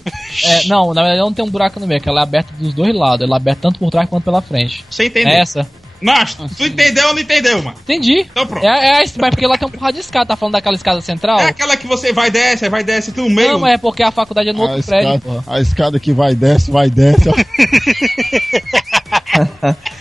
É, não, na verdade não tem um buraco no meio, que ela é aberta dos dois lados. Ela é aberta tanto por trás quanto pela frente. Você entendeu? É essa. Macho, tu entendeu ou não entendeu, mano? Entendi. Então pronto. É, é isso, mas porque lá tem um porrada de escada. Tá falando daquela escada central? É aquela que você vai desce, vai desce, tu no meio. Não, mas é porque a faculdade é no A outro prédio, escada, porra. a escada que vai desce, vai desce.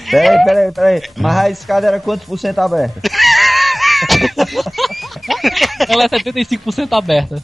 Peraí, peraí, peraí. Mas a escada era quantos por cento aberta? Ela é 75% aberta.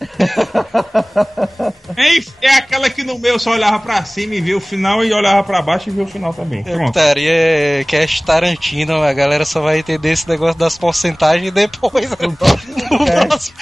É, é aquela que no meu só olhava pra cima e via o final e olhava pra baixo e via o final também. Pronto. Putaria é cast Tarantino, a galera só vai entender esse negócio das porcentagens depois. No próximo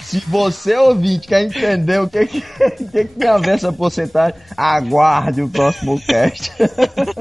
Se você ouvinte quer entender o que, que, que, que tem a ver essa porcentagem, aguarde o próximo cast.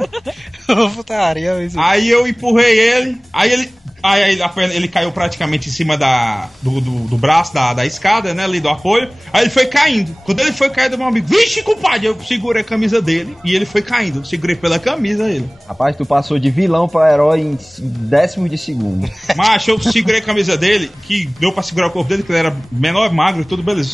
Putaria, mas... Aí eu empurrei ele, aí ele Aí, aí ele caiu praticamente em cima da, do, do, do braço da, da escada, né? Ali do apoio. Aí ele foi caindo. Quando ele foi caindo, meu amigo, vixe, compadre! Eu segurei a camisa dele e ele foi caindo. Eu segurei pela camisa ele. Rapaz, tu passou de vilão pra herói em décimos de segundo. Macho, eu segurei a camisa dele, que deu pra segurar o corpo dele, que ele era menor, magro, tudo beleza. Eu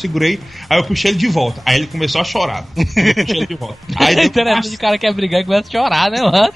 segurei, aí eu puxei ele de volta. Aí ele começou a chorar. Eu puxei ele de volta. Aí deu, Interessante, o cara quer brigar e começa a chorar, né, mano?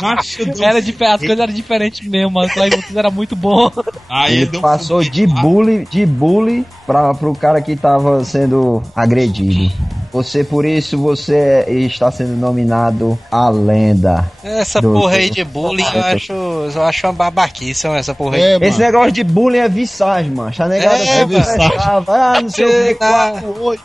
macho, Era dif- as coisas eram diferentes mesmo, mas o Era muito bom. Aí Ele um passou foguete de lá. bully, de bully pra, pro cara que tava sendo agredido. Você, por isso, você está sendo nominado a lenda. Essa Do- porra aí de bullying eu acho, eu acho uma babaquice, essa porra aí. É, Esse mano. negócio de bullying é visagem, mano. A negada É, sempre visagem. Ah, não sei o que, É, 4, 8.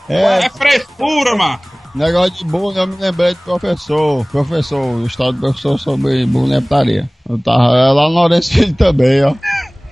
É, É frescura, mano. Negócio de bullying, eu me lembrei do professor. Professor, o estado do professor sobre bullying putaria. Eu tava é lá no Lourenço também, ó.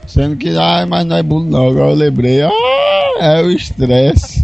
Sendo que, ai, mas não é bullying não. Agora eu lembrei. Ah, é o estresse.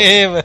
É, mano.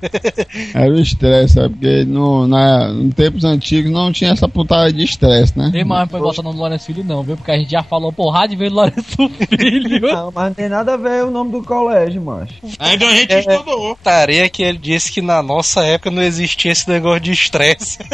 Era o estresse, sabe? Porque no, na, em tempos antigos não tinha essa putaria de estresse, né? Nem mais foi botar no Lourenço Filho, não, viu? Porque a gente já falou porrada de vez do Lourenço Filho. Não, mas não tem nada a ver o nome do colégio, macho. Ainda a gente É. estudou. Putaria que ele disse que na nossa época não existia esse negócio de estresse.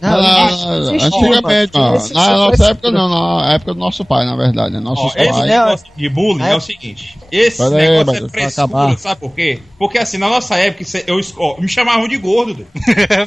Não, não, não, antigamente, não. Esse- Na nossa época não, na época do nosso pai, na verdade, né? Ó, Nossos esse pais. negócio de bullying é, É. o seguinte: esse Pera aí, negócio Bagulho, é frescura, sabe por quê? Porque assim, na nossa época, isso é- eu, ó, me chamavam de gordo. doido.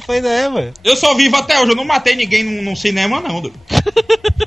Foi né, mano. Eu sou vivo até hoje, eu não matei ninguém num, num cinema, não. doido.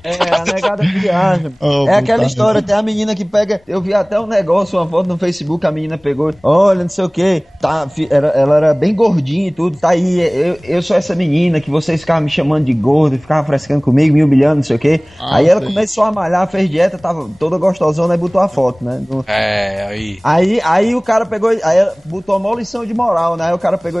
É, a negada viaja. Oh, é aquela história, tem a menina que pega. Eu vi até um negócio, uma foto no Facebook, a menina pegou. Olha, não sei o que. Tá, era, ela era bem gordinha e tudo. Tá aí, eu, eu sou essa menina que vocês ficavam me chamando de gordo, ficavam frescando comigo, me humilhando, não sei o que. Ah, aí ela sei. começou a malhar, fez dieta, tava toda gostosona e botou a foto, né? No- É, aí. Aí, aí o cara pegou, aí ela botou uma lição de moral, né? Aí o cara pegou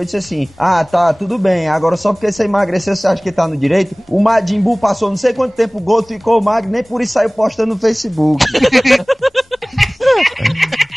e disse assim: Ah, tá, tudo bem. Agora só porque você emagreceu, você acha que tá no direito? O Majin Buu passou não sei quanto tempo, o gordo ficou magro, nem por isso saiu postando no Facebook.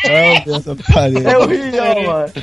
É, eu vi essa putaria. É horrível, mano.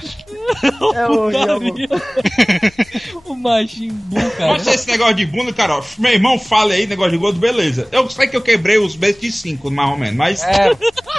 É horrível. mano. o Majin Buu, cara. Mas esse negócio de bunda, cara, ó, meu irmão fala aí, negócio de gordo, beleza. Eu sei que eu quebrei os beijos de 5, mais ou menos, mas. É,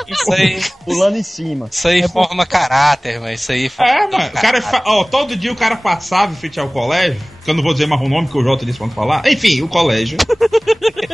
isso aí, Pulando em cima. isso aí forma caráter, mas isso aí É, mano, o cara, ó, todo dia o cara passava em frente ao colégio, que eu não vou dizer mais o nome que o Jota disse pra não falar. Enfim, o colégio.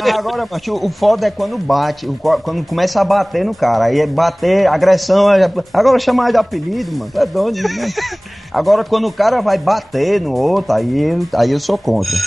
Ah, agora, macho, o foda é quando bate, quando começa a bater no cara. Aí é bater, agressão. é- Agora chamar de apelido, mano. Tu é doido, né? Agora, quando o cara vai bater no outro, aí, aí eu sou contra.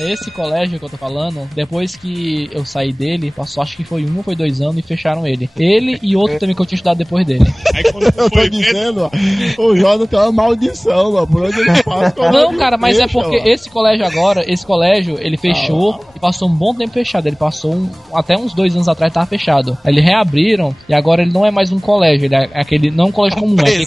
Esse colégio que eu tô falando, depois que eu saí dele, passou acho que foi um ou foi dois anos e fecharam ele. Ele e outro também que eu tinha estudado depois dele. Aí quando Eu tô dizendo, ó, o Jordan tem uma maldição, mano. Por onde ele passa, Não, cara, mas é deixa, porque mano. esse colégio agora, esse colégio, ele fechou e passou um bom tempo fechado. Ele passou um- até uns dois anos atrás tava fechado. Aí eles reabriram e agora ele não é mais um colégio, ele é aquele não um colégio comum, é aquele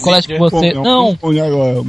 colégio que você não.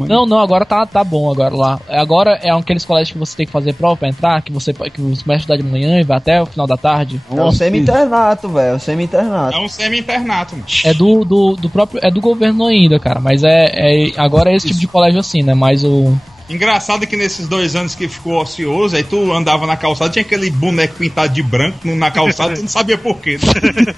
Não, não, agora tá, tá bom agora lá. Agora é aqueles colégios que você tem que fazer prova pra entrar, que você que você começa a estudar de manhã e vai até o final da tarde. É o semi-internato, velho. É o semi-internato. é um semi-internato, mano. É do, do, do próprio. É do governo ainda, cara. Mas é, é. Agora é esse tipo de colégio assim, né? Mas o. Engraçado que nesses dois anos que ficou ocioso, aí tu andava na calçada, tinha aquele boneco pintado de branco na calçada, tu não sabia por quê.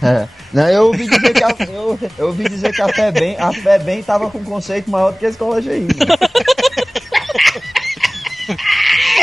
É. Não, eu ouvi dizer que a, eu, eu ouvi dizer que a FEBEM, a FEBEM tava com um conceito maior do que esse colégio aí. Mano.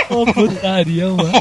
Ô, putaria, mano.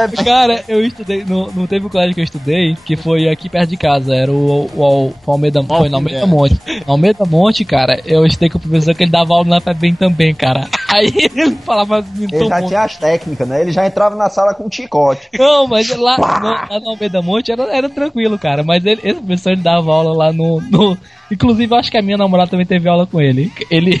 Cara, eu estudei. No, não teve um colégio que eu estudei, que foi aqui perto de casa. Era o, o, o Almeida. Foi no Almeida Monte. No Almeida Monte, cara, eu estudei com o professor que ele dava aula na FEBEM também, cara. Aí ele falava assim, ele já bom. tinha as técnicas, né? Ele já entrava na sala com um chicote. Não, mas lá, no, lá no Almeida Monte era, era tranquilo, cara. Mas ele, esse professor ele dava aula lá no, no. Inclusive, eu acho que a minha namorada também teve aula com ele. Ele,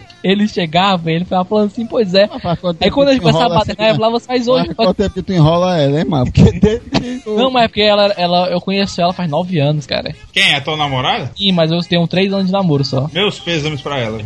ele chegava e ele ficava falando assim, pois é. Aí tempo quando a gente começava a bater ela, falava, faz hoje. Quanto tempo que tu enrola ela, hein, mano? Porque desde que Não, mas é porque ela, ela, eu conheço ela faz nove anos, cara. Quem é tua namorada? Sim, mas eu tenho três anos de namoro só. Meus pêsames pra ela.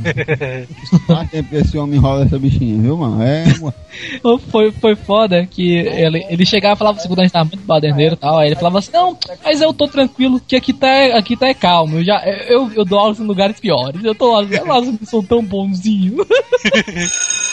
Faz tempo que esse homem enrola essa bichinha, viu, mano? É, mano. Foi, foi foda que ele, ele chegava e falava assim, quando a gente tava muito baderneiro e tal, aí ele falava assim, não, mas eu tô tranquilo, que aqui tá, aqui tá é calmo, eu, já, eu, eu dou aulas em lugares piores, eu tô lá, não são tão bonzinhos.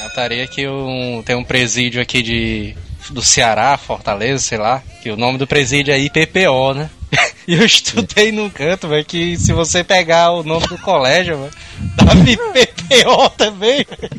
Cantaria que um, tem um presídio aqui de do Ceará, Fortaleza, sei lá, que o nome do presídio é IPPO, né? E eu estudei num canto, velho, que se você pegar o nome do colégio, velho, dava IPPO também, velho.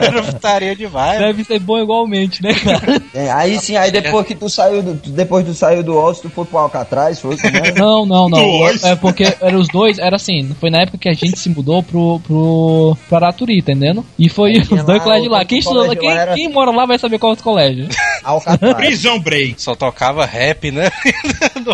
Era putaria demais. Deve ser bom igualmente, né, cara? É, aí sim, aí depois que tu saiu do, depois tu saiu do Osso, tu foi pro Alcatraz, foi como é? Não, não, não. É porque eram os dois, era assim, foi na época que a gente se mudou pro, pro pro Araturi, entendendo? E foi os dois lá, colégios o lá. Quem, estudou, colégio quem, lá era- quem mora lá vai saber qual é os colégios. Alcatraz. Prison Break. Só tocava rap, né?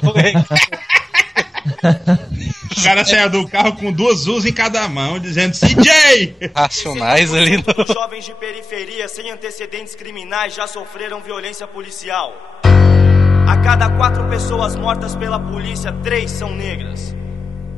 O cara saia do carro com duas luzes em cada mão, dizendo CJ! Racionais ali no. Jovens de periferia sem antecedentes criminais já sofreram violência policial. A cada quatro pessoas mortas pela polícia, três são negras.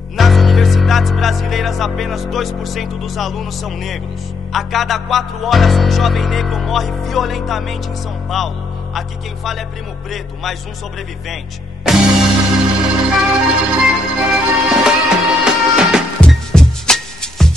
Nas universidades brasileiras, apenas 2% dos alunos são negros. A cada quatro horas, um jovem negro morre violentamente em São Paulo. Aqui quem fala é Primo Preto, mais um sobrevivente.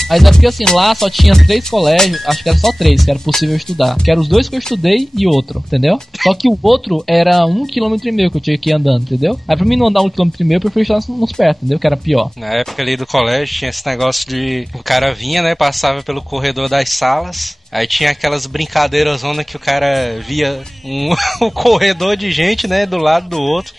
Mas é porque assim, lá só tinha três colégios, acho que era só três que era possível estudar. Que eram os dois que eu estudei e outro, entendeu? Só que o outro era um quilômetro e meio que eu tinha que ir andando, entendeu? Aí pra mim não andar um quilômetro e meio, eu preferi estudar nos- perto, entendeu? Que era pior. Na época ali do colégio tinha esse negócio de. O cara vinha, né? Passava pelo corredor das salas. Aí tinha aquelas brincadeiras zona que o cara via um, um corredor de gente, né? Do lado do outro.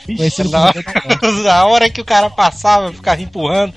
Conhecido Na, como na hora que o cara passava, ficava empurrando.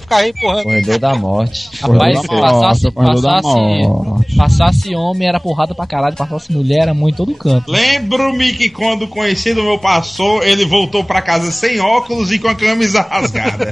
Ficava empurrando. Corredor da morte. Rapaz, se passasse, passasse, passasse homem era porrada pra caralho, passasse mulher era muito em todo canto. Lembro-me que quando o conhecido meu passou, ele voltou pra casa sem óculos e com a camisa rasgada.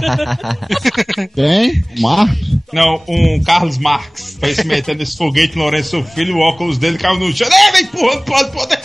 Quem? Marcos? Não, um Carlos Marx foi se metendo nesse foguete Lourenço Filho, o óculos dele caiu no chão. Ei, vem empurrando, pode, pode.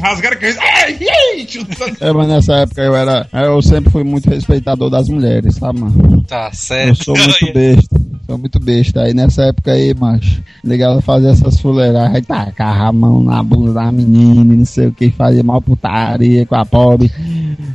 Rasgaram a. Ai, ai, chutando. É, mas nessa época eu era. Eu sempre fui muito respeitador das mulheres, sabe, mano? Tá Eu certo. sou muito besta. Sou muito besta. Aí nessa época aí, macho, ligava fazer essas fuleiragens, aí tacava a mão na bunda da menina, e não sei o que, fazia mal putaria com a pobre.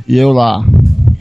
E eu lá,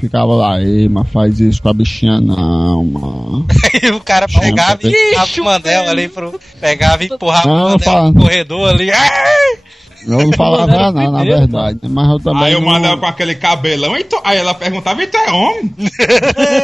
ficava lá, ei, mas faz isso com a bichinha não, mano. Aí o cara pegava e empurrava o Manel ali pro. Pegava e empurrava Não, o Manel fala. no corredor ali. Ai! Eu não falava não, na verdade. Mas eu também Aí o não, Manel com aquele cabelão. Então, aí ela perguntava: então é homem?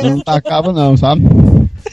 eu não tacava não, sabe?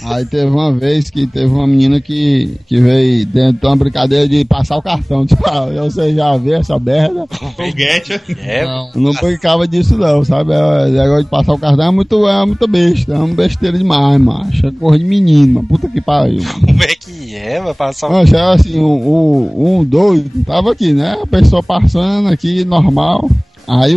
Aí teve uma vez que teve uma menina que, que veio dentro de uma brincadeira de passar o cartão. Tipo, ah, você já vê essa merda? Foguete. É, Não. Não brincava disso não, sabe? É, negócio de passar o cartão é muito, é muito besta, é uma besteira demais, macho. É coisa de menino, mano. Puta que pariu. mano. como é que é? Vai passar um. Macho, é assim, um, um, um doido, tava aqui, né? A pessoa passando aqui, normal. Aí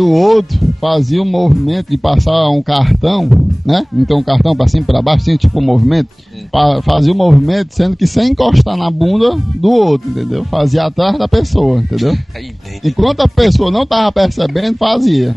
o outro fazia o movimento de passar um cartão, né? Então um cartão pra cima, pra baixo, assim, tipo um movimento. Pa- Fazia o movimento, sendo que sem encostar na bunda do outro, entendeu? Fazia atrás da pessoa, entendeu? Enquanto a pessoa não tava percebendo, fazia.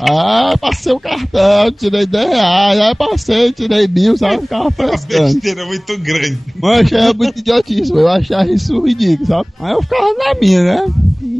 Ah, passei o cartão, tirei 10 reais, aí passei, tirei mil, sabe? Ficava Uma frescando. besteira muito grande. Mas é muito idiotíssimo, eu achava isso ridículo, sabe? Aí eu ficava na minha, né?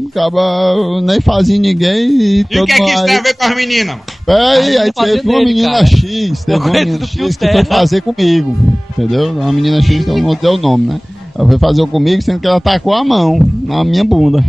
Acaba eu nem fazia ninguém e E o todo que é que isso tem a ver com as meninas, mano? Peraí, Aí aí teve uma menina cara. X, teve uma menina X que foi fazer comigo, entendeu? Uma menina X eu não dei o nome, né? Ela foi fazer comigo, sendo que ela tacou a mão na minha bunda.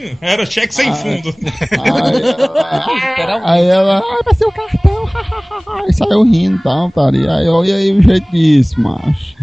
Era cheque sem fundo. Aí ela, ai, vai ser o cartão, e saiu rindo e tal, tá ali. Aí olha aí o jeito disso, macho.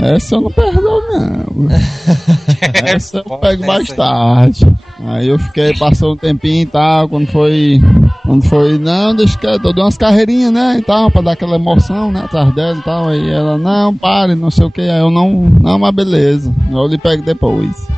Essa eu não perdoo, não. Essa eu pego mais tarde. Aí eu fiquei, passou um tempinho e tal, quando foi. Quando foi, não, deixa que eu dei umas carreirinhas, né? E tal, pra dar aquela emoção, né? Atrás dela e tal. Aí ela, não, pare, não sei o que. Aí eu não, não, mas beleza. Eu lhe pego depois.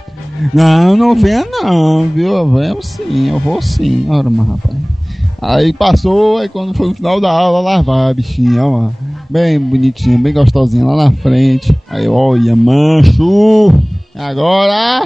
Não, não venha não, viu? Eu venho sim, eu vou sim. Ora, mas rapaz. Aí passou, aí quando foi no final da aula, lá vai a bichinha, ó. Bem bonitinha, bem gostosinha lá na frente. Aí, olha, mancho! Agora!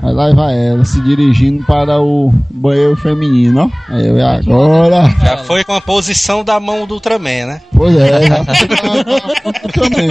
Lá vai ela, se dirigindo para o banheiro feminino, ó. Aí eu, e agora? Já foi com a posição da mão do Ultraman, né? Pois é, já foi também.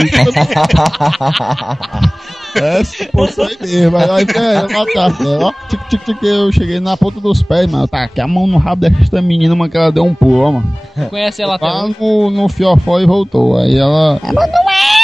Essa posição aí mesmo, aí vai eu matar ela, ó. Tic, tic, tic, eu cheguei na ponta dos pés, mano. Tá aqui a mão no rabo desta menina, mano, que ela deu um pulo, ó, mano. Conhece ela até Lá no, no fiofó e voltou. Aí ela. Manuel, seu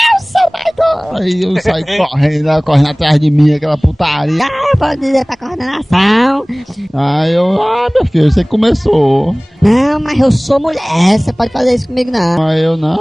Michael! Aí eu saí correndo, ela correndo atrás de mim, aquela putaria. Ah, eu vou dizer pra coordenação. Aí eu, ah, meu filho, você começou. Não, mas eu sou mulher, você pode fazer isso comigo não. Aí eu, não,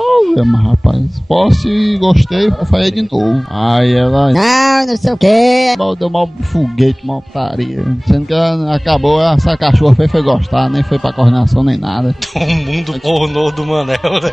mas rapaz, posso e gostei, vou fazer de novo. Aí ela, Não, não sei o que. mal, deu mal foguete, mal putaria. Sendo que ela acabou, essa cachorra foi, foi gostar, nem foi pra coordenação nem nada. O mundo pornô do Manel. né?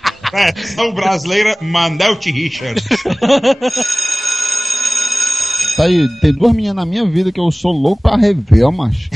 Versão brasileira, Manel T. Richard. Tá aí, tem duas meninas na minha vida que eu sou louco pra rever, ó, macho.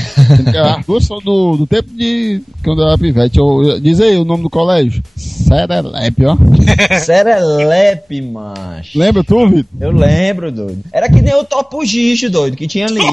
As duas são do, do tempo de quando eu era pivete. Eu, diz aí o nome do colégio. Serelepe, ó. Serelepe, macho. Lembra tu, Vitor? Eu lembro, doido. Era que nem o Topo Gicho, doido, que tinha ali.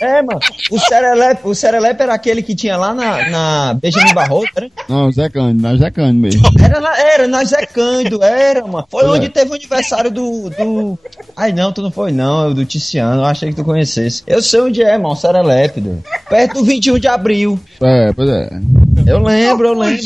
É, mano. O Serelepe, o Serelepe era aquele que tinha lá na, na Benjamin Barroso, era? Não, Zé Cândido, não, Zé Cândido mesmo. Era, na- era, nós Zé Cândido, era, mano. Foi Pois onde é. teve o aniversário do, do. Ai, não, tu não foi, não, é o do Ticiano. Eu achei que tu conhecesse. Eu sei onde é, mano, Serelepe, doido. Perto do 21 de abril. É, pois é. Eu lembro, eu lembro.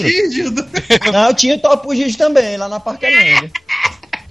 Não, tinha o Topo Gicho também, lá na Parquelândia.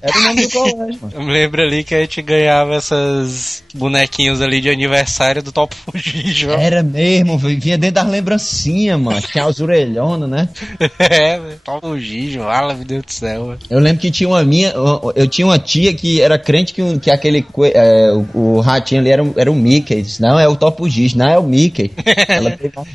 Era o nome do colégio, mano. Eu me lembro ali que a gente ganhava essas bonequinhos ali de aniversário do Top Fugijo. Era mesmo, vinha dentro das lembrancinhas, mano. Tinha as orelhonas, né? É. Top Fugijo, fala, meu Deus do céu. velho. Eu lembro que tinha uma minha, eu tinha uma tia que era crente que, que aquele é, o, o ratinho ali era, o- era o Mickey. Disse, não, é o Topo Giz, não é o Mickey. Ela pegou,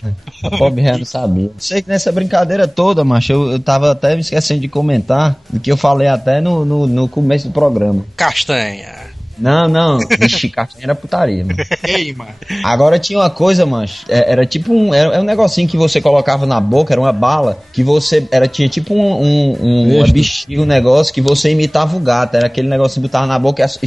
a pobre não sabia. Sei que nessa brincadeira toda, macho, eu, eu tava até me esquecendo de comentar do que eu falei até no, no, no começo do programa. Castanha. Não, não, vixe, castanha era putaria, mano. Queima. Agora tinha uma coisa, mancho. é- Era tipo um. Era, era um negocinho que você colocava na boca, era uma bala. Que você. Era, tinha tipo um. um, um uma Besta. bexiga, um negócio que você imitava o gato. Era aquele negocinho que botava na boca e-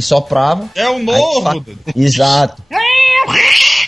soprava. É o Aí, novo. fa- Exato.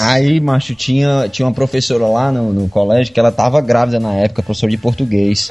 Aí, macho, tinha, tinha uma professora lá no, no colégio que ela tava grávida na época, professora de português.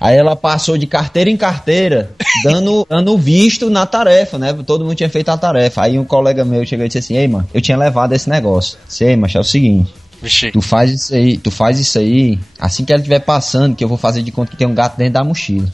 Aí ela passou de carteira em carteira, dando, dando visto na tarefa, né? Todo mundo tinha feito a tarefa. Aí um colega meu chegou e disse assim: Ei, mano, eu tinha levado esse negócio. Sei, macho, é o seguinte. Vixe. Tu faz isso aí, tu faz isso aí, assim que ela estiver passando, que eu vou fazer de conta que tem um gato dentro da mochila.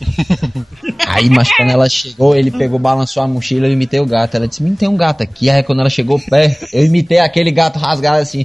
aí, mas quando ela chegou, ele pegou, balançou a mochila, eu imitei o gato. Ela disse, menino, tem um gato aqui. Aí quando ela chegou perto, eu imitei aquele gato rasgado assim.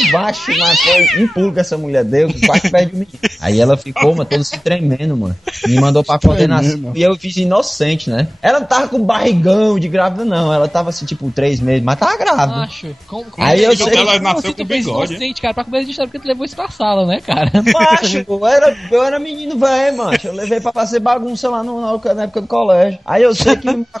Baixo, mas foi um pulo que essa mulher deu, que quase perde o menino. Aí ela ficou, mano, toda se tremendo, mano. Me mandou pra coordenação. E eu fiz inocente, né? Ela não tava com barrigão de grávida, não. Ela tava assim, tipo, três meses, mas tava grávida. Macho, como, como Aí eu sei- Ela como nasceu assim com tu bigode. inocente, cara, pra começo de história, porque tu levou isso pra sala, né, cara? Macho, eu era, eu era menino velho, macho. Eu levei pra fazer bagunça lá no, na, época do colégio. Aí eu sei que a Tu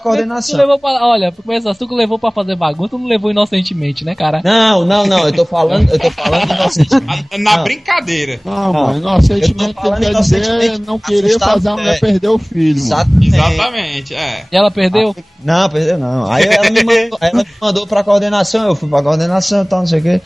coordenação. levou pra, olha, pra começar, tu que levou pra fazer bagunça, tu não levou inocentemente, né, cara? Não, não, não, eu tô falando, eu tô falando inocentemente. Na Não. brincadeira. Não, Não, mano, inocentemente eu tô falando quer dizer não querer fazer a mulher é. perder o filho. Exatamente. Exatamente, é. E ela perdeu? Não, perdeu não. Aí ela me mandou, ela me mandou pra coordenação, eu fui pra coordenação e tal, não sei o quê.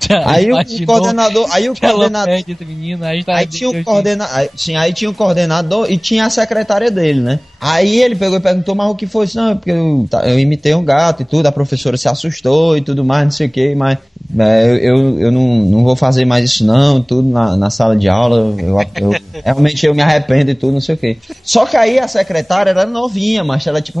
Aí o coordenador, aí o coordenador, menino, aí tá Aí tinha o coordenador, sim, aí tinha o coordenador e tinha a secretária dele, né? Aí ele pegou e perguntou, mas o que foi isso? Não, é porque eu, tá, eu imitei um gato e tudo, a professora se assustou e tudo mais, não sei o que, mas eu, eu, eu não, não vou fazer mais isso não, tudo na, na sala de aula, eu, eu- realmente eu me arrependo e tudo, não sei o que. Só que aí a secretária era novinha, mas ela tipo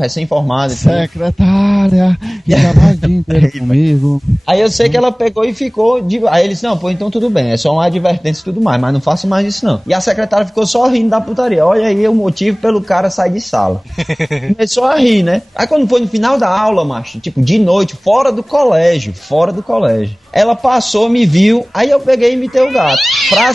recém-formada. Secretária, e trabalha o dia inteiro comigo. Aí eu sei que ela pegou e ficou. De... Aí eles, não, pô, então tudo bem, é só uma advertência e tudo mais, mas não faça mais isso não. E a secretária ficou só rindo da putaria. Olha aí o motivo pelo cara sair de sala. Começou a rir, né? Aí quando foi no final da aula, macho, tipo, de noite, fora do colégio, fora do colégio. Ela passou, me viu, aí eu peguei e imitei o gato. Pra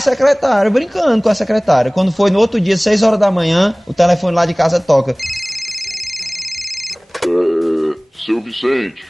secretária, brincando com a secretária. Quando foi no outro dia, 6 horas da manhã, o telefone lá de casa toca. É, seu Vicente,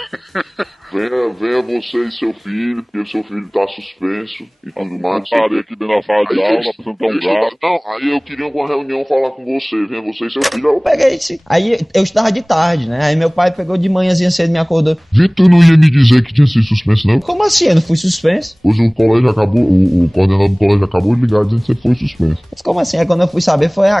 venha, venha você e seu filho, porque o seu filho tá suspenso e tudo mais. Parei aqui dentro da sala de aula, apresentar um eu gato. Não, aí eu queria uma reunião falar com você. Venha você e seu filho. Eu, Peguei esse. Aí eu estava de tarde, né? Aí meu pai pegou de manhãzinha cedo e me acordou. Vitor não ia me dizer que tinha sido suspenso, não? Como assim? Eu não fui suspenso? Pois o colégio acabou, o, o coordenador do colégio acabou de ligar dizendo que você foi suspenso. Mas como assim? Aí quando eu fui saber foi a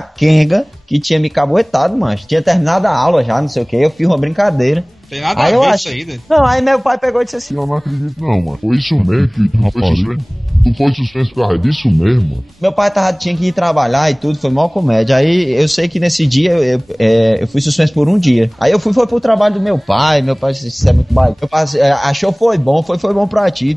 Kenga que tinha me caboetado, mas tinha terminado a aula já, não sei o que. Eu fiz uma brincadeira. Tem nada Aí a eu ver acho. isso aí, né? Não, aí meu pai pegou e disse assim: Eu não acredito, não, mano. Foi isso mesmo que tu foi Rapaz, suspenso? Tu foi suspenso por causa disso mesmo? Meu pai tava, tinha que ir trabalhar e tudo, foi mó comédia. Aí eu sei que nesse dia eu, eu, é, eu fui suspenso por um dia. Aí eu fui foi pro trabalho do meu pai, meu pai disse, isso é muito baixo. Meu pai é, achou foi bom, foi, foi bom pra ti,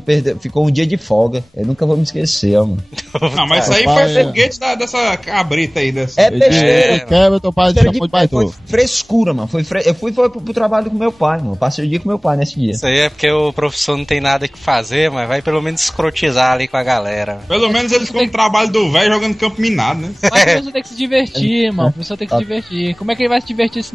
perdeu, ficou um dia de folga. Eu nunca vou me esquecer, ó, mano. Não, mas isso aí Pai, foi é. foguete da- dessa cabrita aí. Dessa... É besteira. Quebra teu pai de de de foi baitola. frescura, mano. Foi fre... Eu fui foi pro, pro trabalho com meu pai, mano. Passei o dia com meu pai nesse dia. Isso aí é porque o professor não tem nada que fazer, mas vai pelo menos escrotizar ali com a galera. Pelo menos eles ficam no trabalho do velho jogando campo minado, né? Mas o professor tem que se divertir, mano. O professor tem que se divertir. Como é que ele vai se divertir se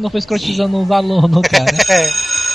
não for escrotizando os alunos, cara?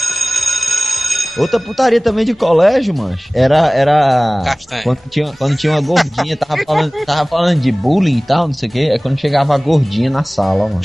Outra putaria também de colégio, mancho. Era. era Castanha. quando, tinha, quando tinha uma gordinha, tava falando, tava falando de bullying e tal, não sei o que. É quando chegava a gordinha na sala, mano.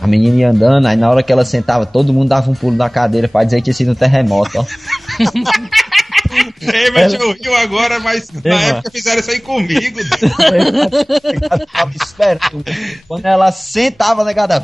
A menina ia andando, aí na hora que ela sentava, todo mundo dava um pulo da cadeira pra dizer que tinha sido um terremoto, ó. Ei, mas eu rio agora, mas na mano. época fizeram isso aí comigo. Eu tava esperando. Quando ela sentava, negada.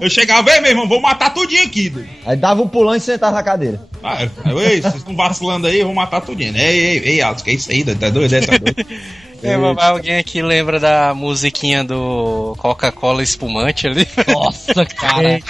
Eu chegava, ei, meu irmão, vou matar tudinho aqui. doido. Aí dava um pulão e sentava na cadeira. Ah, eu, ei, vocês estão vacilando aí, eu vou matar tudinho. Ei, ei, ei, Alex, que isso aí, doido? Tá doido? É, tá doido? É, alguém aqui lembra da musiquinha do Coca-Cola espumante ali? Nossa, cara.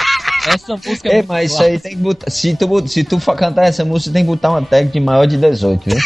Essa música é muito mas isso aí tem que botar. Se tu, se tu for cantar essa música, tem que botar uma tag de maior de 18, viu?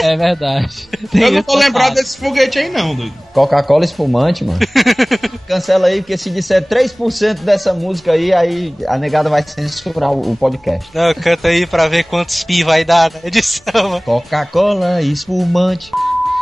É verdade. Eu não tô lembrado cara. desse foguete aí, não, doido. Coca-Cola espumante, mano. Cancela aí, porque se disser 3% dessa música aí, aí a negada vai censurar o, o podcast. Não, canta aí pra ver quantos pi vai dar na edição. mano. Coca-Cola espumante,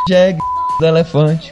jegue do elefante,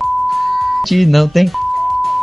não tem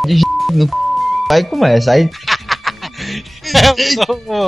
de no Aí começa, aí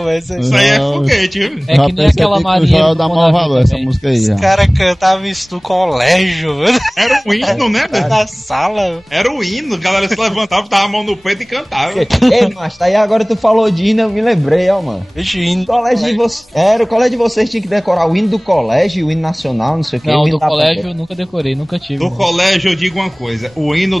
Mas Isso aí é Não. foguete, viu? É que nem aquela Maria. Já dá mau valor essa música aí. Os já. caras cantavam isso no colégio, mano. Era o hino, né? Na sala. Era o hino, a galera se levantava, botava a mão no peito e cantava. Ei, mas tá aí agora tu falou de hino, eu me lembrei, ó, mano. Vixe, hino. O colégio de vocês. Era, o colégio de vocês tinha que decorar o hino do colégio, o hino nacional, não sei o que. Não, o hino do colégio eu nunca decorei, nunca tive. Do mano. colégio eu digo uma coisa, o hino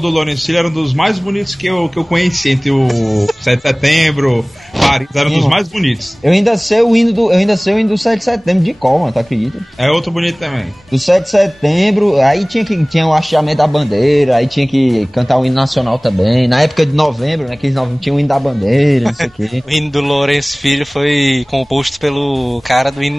do Lourenço era um dos mais bonitos que eu, que eu conheci, entre o 7 de setembro, Paris, era um dos mais bonitos. Eu ainda sei o hino do. Eu ainda sei o hino do 7 de setembro de cor, mano, tu acredita? É outro bonito também. Do 7 de setembro, aí tinha que tinha o hasteamento da bandeira, aí tinha que cantar o hino nacional também. Na época de novembro, né? Que novembro tinha o hino da bandeira, não sei o quê. O hino do Lourenço Filho foi composto pelo cara do hino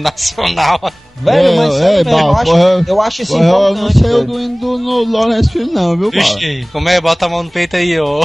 nacional. Velho, mas ei, mesmo, eu, acho, eu acho isso porra, Eu não importante. sei o doido. do hino do no Lourenço Filho, não, viu? Vixe, como é? Bota a mão no peito aí, ó.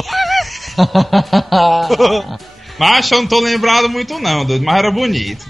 Mas eu não tô lembrado muito não, doido, mas era bonito.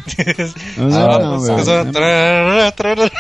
Não, Ah, não, trará.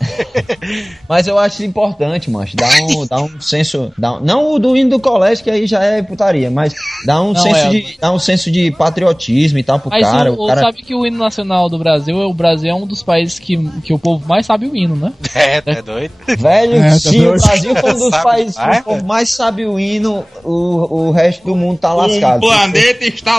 Mas eu acho importante, mancho. Dá um, dá um senso. Dá um- não o do hino do colégio, que aí já é putaria, mas dá um, Não, senso, é. de, dá um senso de patriotismo e tal pro Mas cara. o, o cara... sabe que o hino nacional do Brasil, o Brasil é um dos países que, que o povo mais sabe o hino, né? É, tá doido? Velho, É, tá se o doido. Brasil for um dos Sabe países que o povo mais sabe o hino, o, o resto do mundo tá O lascado. planeta está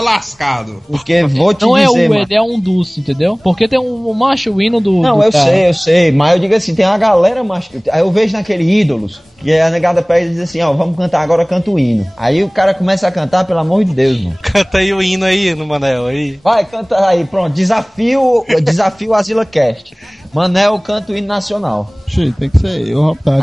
lascado. Porque vou te Não é dizer, o, mano. ele é um dos, entendeu? Porque tem um, um macho o hino do. Não, do eu cara. sei, eu sei, mas eu digo assim, tem uma galera, mas aí eu vejo naquele ídolos, que é a negada pede e diz assim, ó, vamos cantar agora, canta o hino. Aí o cara começa a cantar, pelo amor de Deus, mano. Canta aí o hino aí, no Manel, aí. Vai, canta aí, pronto, desafio, desafio Asila Cast. Manel canta o hino nacional. Xi, tem que ser eu, rapaz.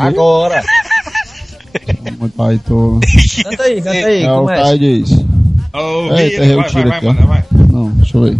Agora. Muito baitola. Canta aí, canta aí, É o começa. cara diz. Ô, Eita, Vira, errei o vai, vai, tiro vai, vai. Não, deixa eu ver.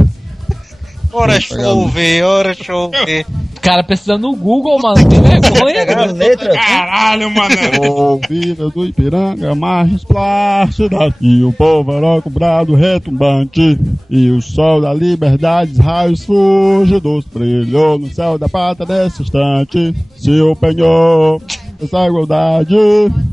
Ora chover, ora chover. Cara, precisa no Google, mano. Tem vergonha. Pegar a letra. Caralho, mano. Ouvida do Ipiranga, margens plácidas E o povo era cobrado retumbante E o sol da liberdade, raios fugidos Brilhou no céu da pátria nesse instante Se o penhor essa igualdade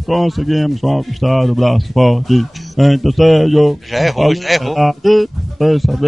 Conseguimos conquistar o braço forte O seio Já errou, já errou. Já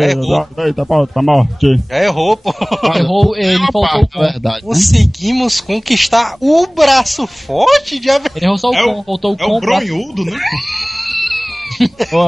errou. a direita para a morte Já errou, pô. Errou, ele faltou o é verdade, né? Conseguimos conquistar o braço forte de Ele errou só o É com, o, faltou o é com. o bronhudo, né?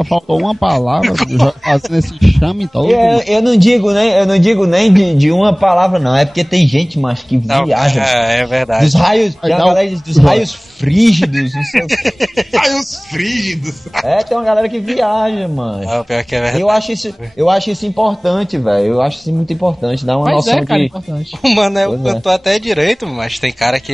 Faltou uma palavra, já fazendo esse chame todo. Eu, eu não digo nem, eu não digo nem de, de uma palavra, não. É porque tem gente, mas que Não, viaja. é, é verdade. Dos raios, tem uma Não. galera diz dos raios frígidos, não sei o quê. Ai, os frígidos. É, tem uma galera que viaja, mano. Não, pior que é verdade. Eu acho isso, eu acho isso importante, velho. Eu acho isso muito importante. Dá uma Mas noção é, cara, de. importante. O Manel é. cantou até direito, mas tem cara que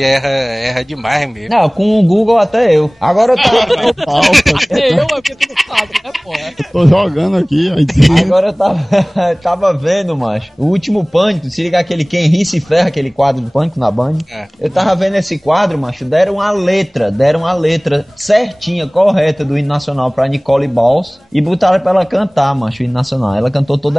erra, erra demais mesmo. Não, com o Google até eu. Agora eu tava, Até eu, é né, pô? É. Eu tô jogando aqui. Aí, agora eu tava, tava vendo, macho. O último pânico, se liga aquele Quem Ri se ferra, aquele quadro do pânico na Band. É. Eu tava vendo esse quadro, macho. Deram a letra, deram a letra certinha, correta do hino nacional pra Nicole Balls e botaram pra ela cantar, macho, o hino nacional. Ela cantou todo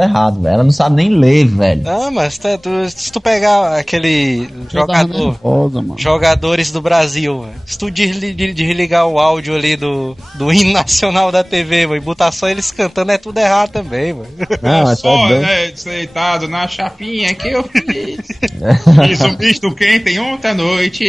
errado, velho. Ela não sabe nem ler, velho. Ah, mas tá- tu- se tu pegar aquele jogador, nervosa, mano. jogadores do Brasil, velho, se tu desli- de- desligar o áudio ali do, do hino nacional da TV, velho, e botar só eles cantando, é tudo errado também, velho. Não, mas tá Só, né, deitado na chapinha que eu fiz. Fiz um misto quente ontem à noite.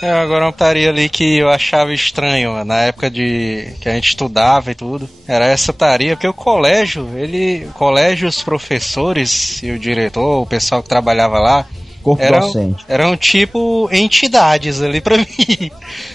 É, agora uma taria ali que eu achava estranho, mano, na época de que a gente estudava e tudo. Era essa taria, porque o colégio, ele. O colégio, os professores e o diretor, o pessoal que trabalhava lá, Corpo eram, docente. eram tipo entidades ali pra mim.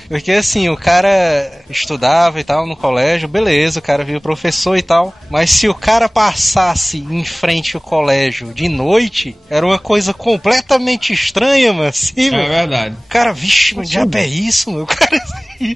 Porque assim, o cara estudava e tal no colégio, beleza, o cara via o professor e tal. Mas se o cara passasse em frente ao colégio de noite, era uma coisa completamente estranha, mano. Assim, É mano. verdade. Cara, vixe, mas diabo é isso, meu cara?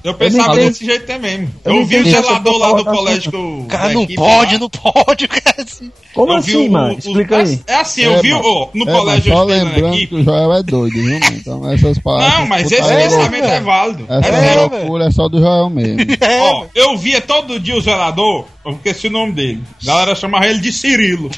Eu pensava entendo. desse jeito também. Eu Eu, vi o zelador lá do colocação. colégio que eu. Cara, não equipe pode, lá. não pode, cara. Assim. Como Eu assim, mano? o- Explica aí. É assim, eu É, vi ó, no é, colégio mas só eu lembrando. Que o Joel é doido, viu, mano? Então essas palavras. Não, mas esse pensamento é válido. Essa É loucura é só do Joel mesmo. Ó, eu via todo dia o zelador, eu esqueci o nome dele. A galera chamava ele de Cirilo.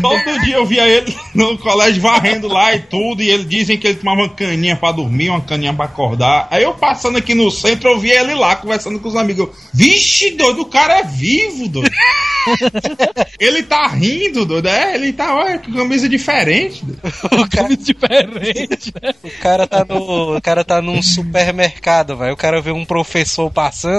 Todo dia eu via ele no colégio varrendo lá e tudo, e ele dizem que ele tomava uma caninha pra dormir, uma caninha pra acordar. Aí eu passando aqui no centro, eu via ele lá conversando com os amigos. Eu, Vixe, doido, o cara é vivo, doido. ele tá rindo, doido. É, ele tá, olha, com camisa diferente. Doido. O cara, diferente, o cara tá no. O cara tá num supermercado, velho. O cara vê um professor passando.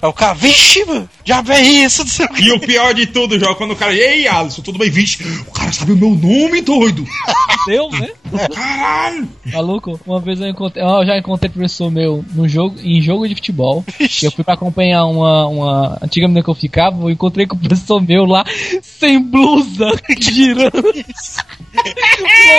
Aí o cara, vixe, mano, já vem isso, não sei o quê. E o pior de tudo, João, quando o cara. Ei, Alisson, tudo bem? Vixe, o cara sabe o meu nome, doido. Deu, né? Caralho. Maluco, uma vez eu encontrei. Eu já encontrei professor meu no jogo, em jogo de futebol. que eu fui pra acompanhar uma, uma antiga menina que eu ficava. Eu encontrei com o professor meu lá, sem blusa, girando.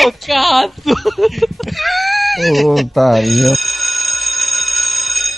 Loucaço. Ô, otário.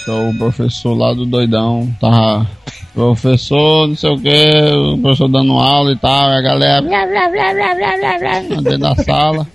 Então, o professor lá do doidão tava. Professor, não sei o que, o professor dando aula e tal, e a galera blá, blá, blá, blá, blá, blá, blá, dentro da sala,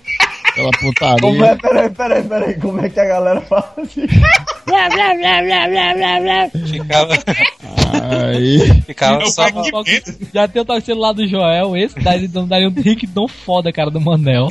aquela putaria. Como é? Peraí, peraí, peraí. Como é que a galera fala assim? Blá, blá, blá, blá, blá, blá, blá. Ficava, Aí, ficava só. Já tem o toque celular do Joel, esse daí daria um rick tão foda, cara, do Manel.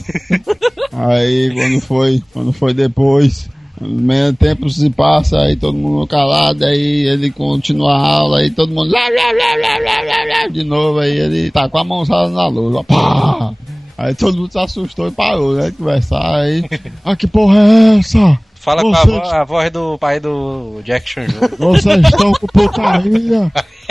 aí quando foi, quando foi depois, meio tempo se passa, aí todo mundo calado, aí ele continua a aula, aí todo mundo blá, blá, blá, de novo, aí ele tá com a mãozada na luz, ó, pá! Aí todo mundo se assustou e parou, né, conversar, aí, ah, que porra é essa? Fala com a, Vocês- vo- a voz do pai do Jackson Jr. Vocês estão com putaria.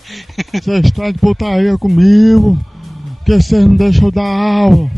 Vocês estão de putaria comigo. Que vocês não deixam dar aula.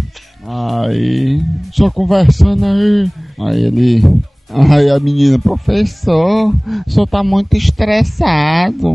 Aí, só conversando aí. Aí ele. Aí a menina, professor, o senhor tá muito estressado.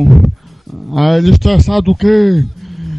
Aí ele, estressado o quê?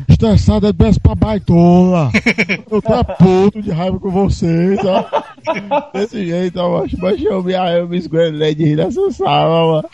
Estressado é desce pra baitola. Eu tô puto de raiva com vocês, ó. Desse jeito, ó, macho. Mas eu me, eu me esgoelei de rir nessa sala, mano.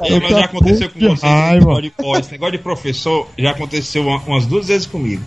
É, mas já aconteceu com de vocês. Esse raiva. negócio, de, ó, esse negócio de professor já aconteceu uma- umas duas vezes comigo.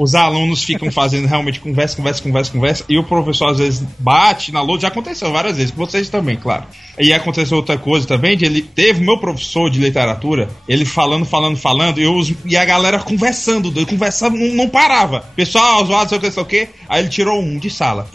Os alunos ficam fazendo realmente conversa, conversa, conversa, conversa. E o professor às vezes bate na lousa. Já aconteceu várias vezes, com vocês também, claro. E aconteceu outra coisa também, de ele teve meu professor de literatura, ele falando, falando, falando, e, e a galera conversando, conversando, não, não parava. Pessoal, zoado, sei o que, sei o que. Aí ele tirou um de sala.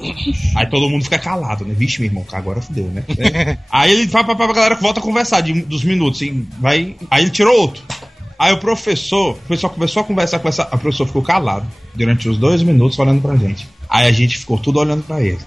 Aí todo mundo fica calado, né? Vixe, meu irmão, agora fudeu, né? Aí ele vai pra, pra, pra galera que volta a conversar de- dos minutos, e vai. Aí ele tirou outro. Aí o professor, o professor começou a conversar com essa. A professor ficou calado durante os dois minutos olhando pra gente. Aí a gente ficou tudo olhando pra ele.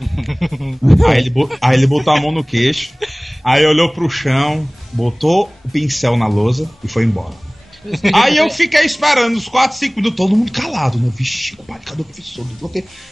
aí, ele aí ele botou a mão no queixo, aí olhou pro chão, botou o pincel na lousa e foi embora. Aí eu fiquei esperando uns 4, 5 minutos, todo mundo calado, né? Vixe, pai, cadê o professor?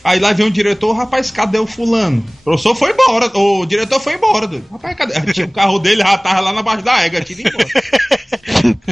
Aí lá vem o diretor, rapaz, cadê o fulano? O professor foi embora, o diretor foi embora. doido. Rapaz, cadê? Tinha o carro dele já tava lá na base da égua, tinha embora.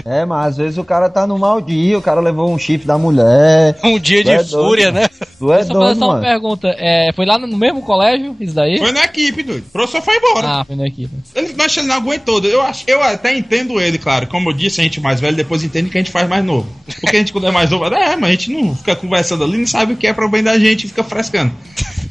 É, mas às vezes o cara tá no mau dia, o cara levou um chifre da mulher. Um dia Tu de é doido. fúria, né? Tu é fazer doido, só uma mano. pergunta. É, foi lá no mesmo colégio, isso daí? Foi na equipe, doido. O professor foi embora. Ah, foi na equipe. Ele, mas ele não aguentou. Eu, acho, eu até entendo ele, claro. Como eu disse, a gente mais velho depois entende que a gente faz mais novo. Porque a gente, quando é mais novo, é, mas a gente não fica conversando ali, não sabe o que é pro bem da gente e fica frescando.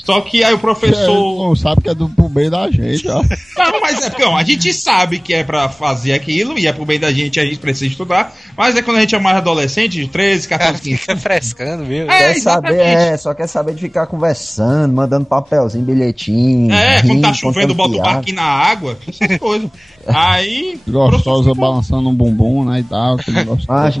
Só que aí o professor. Não sabe que é do pro bem da gente, ó. Não, mas é porque ó, a gente sabe que é pra fazer aquilo e é pro bem da gente, a gente precisa estudar. Mas é quando a gente é mais adolescente, de 13, 14, 15. Fica frescando mesmo. É, Quer saber, é, só quer saber de ficar conversando, mandando papelzinho, bilhetinho. É, quando tá rindo, chovendo, contando bota o barquinho na água, essas coisas. Aí. Gostosa balançando um bumbum, né, e tal. aquele negócio todo. Macho,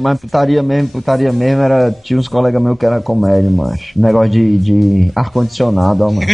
mas putaria mesmo, putaria mesmo era. Tinha uns colegas meus que era comédia, macho. Negócio de, de ar-condicionado, ó, mano.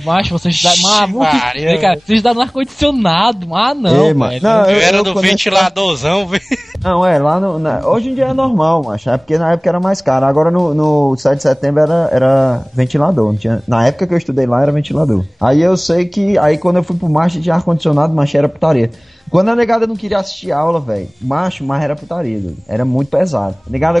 Macho, vocês dá. Mas, Maria. dão no ar-condicionado. Ah, não. Ei, mano, não, Eu era eu do ventiladorzão, velho. Não, é, lá no. na- hoje em dia é normal, macho. É porque na época era mais caro. Agora no, no 7 de setembro era, era ventilador. Não tinha, na época que eu estudei lá era ventilador. Aí eu sei que. Aí quando eu fui pro macho de ar-condicionado, macho era putaria. Quando a negada não queria assistir aula, velho, macho, mas era putaria, doido. Era muito pesado. A negada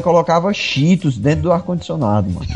colocava cheetos dentro do ar-condicionado, mano.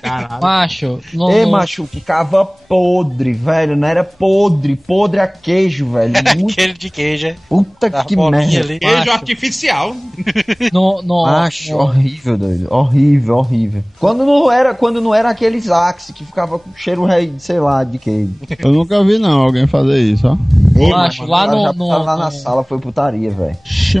Macho, no, Ei, no- macho, ficava podre, velho. Não era podre, podre a queijo, velho. Muito Aquele de queijo, é. puta Da que merda. ali. Queijo Macho. artificial. no, no, Acho no- horrível, doido. Horrível, horrível. Quando não era, quando não era aqueles Axe que ficava com cheiro rei, sei lá, de queijo. Eu nunca vi, não, alguém fazer isso, ó. Ei, Macho, mano, lá no- no- tava lá na no- sala foi putaria, velho. Ixi,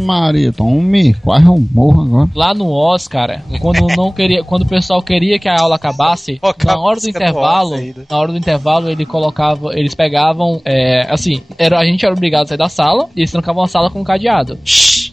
Maria, tome, quase eu morro agora. Lá no Oz, cara, quando não queria, quando o pessoal queria que a aula acabasse, Toca na hora do do intervalo, aí, né? na hora do intervalo ele colocava, eles pegavam, é, assim, era, a gente era obrigado a sair da sala e eles trancavam a sala com um cadeado.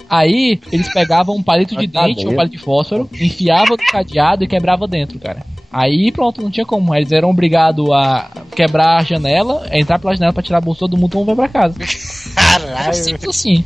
Aí eles pegavam um palito de dente, um palito de fósforo, enfiava no cadeado e quebrava dentro, cara. Aí pronto, não tinha como. Eles eram obrigados a quebrar a janela, entrar pela janela pra tirar a bolsa todo mundo, vai pra casa. Caralho. simples assim.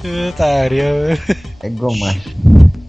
Putaria. É igual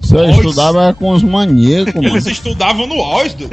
Você estudava com os maníacos, mano. Eles estudavam no doido.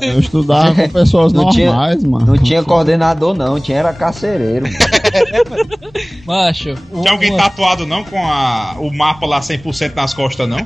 Eu estudava com pessoas Não tinha- normais, mano. Não tinha coordenador, não, tinha era carcereiro, mano. Macho, Tinha alguém tatuado, não? Com a, o mapa lá 100% nas costas, não?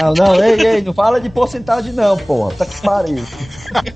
Não, não, ei, ei, não fala de porcentagem, não, porra. Tá que pariu.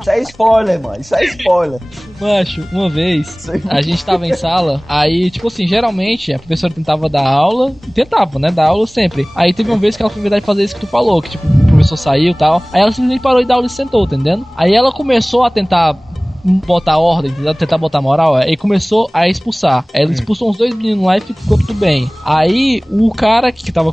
Isso é spoiler, mano. Isso é spoiler. Macho, uma vez, aí. a gente tava em sala, aí, tipo assim, geralmente a professora tentava dar aula, tentava, né, dar aula sempre. Aí teve uma vez que ela foi verdade fazer isso que tu falou, que tipo, o professor saiu e tal. Aí ela simplesmente parou de dar aula e sentou, entendendo? Aí ela começou a tentar botar ordem, tentar botar moral, aí começou a expulsar. Aí ela expulsou uns dois meninos lá e ficou tudo bem. Aí o cara que tava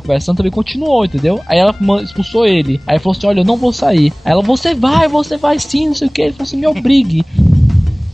conversando também continuou, entendeu? Aí ela expulsou ele. Aí falou assim: Olha, eu não vou sair. Aí ela, você vai, você vai sim, não sei o que. Ele falou assim: me obrigue.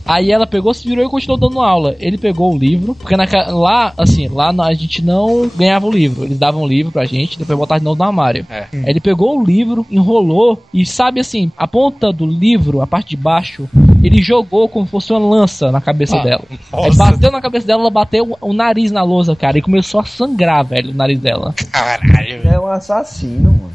Aí ela pegou, se virou e continuou dando aula. Ele pegou o livro, porque naquela- lá, assim, lá na- a gente não ganhava o livro. Eles davam o livro pra gente, depois botava de novo no armário. É. Aí ele pegou o livro, enrolou e sabe assim, a ponta do livro, a parte de baixo, ele jogou como se fosse uma lança na cabeça Ah, dela. Aí nossa. bateu na cabeça dela, ela bateu o nariz na lousa, cara, e começou a sangrar, velho, o nariz dela. Caralho. É um assassino, mano.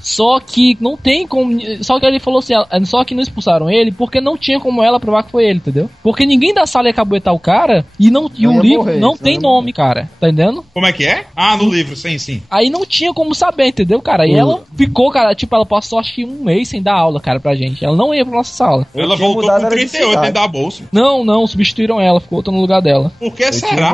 Só que não tem como. Só que ele falou assim: ela- só que não expulsaram ele porque não tinha como ela provar que foi ele, entendeu? Porque ninguém da sala ia cabuetar o cara e, não, e o livro morrer, não tem nome, cara. Tá entendendo? Como é que é? Ah, no livro, sim, sim. Aí não tinha como saber, entendeu, cara? E ela ficou, cara, tipo, ela passou acho que um mês sem dar aula, cara, pra gente. Ela não ia pra nossa sala. Ela voltou com era de 38 cidade. Dentro da bolsa. Não, não, substituíram ela, ficou outra no lugar dela. Por que Eu tinha será?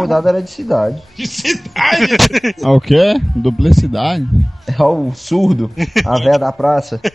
mudado, era de cidade. De cidade. É o quê? Duplicidade? É o surdo, a véia da praça.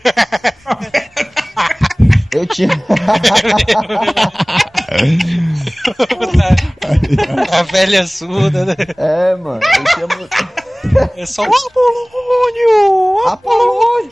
Eu tinha. A velha surda, né? É, mano. Eu tinha. É só o Apolônio! Apolônio!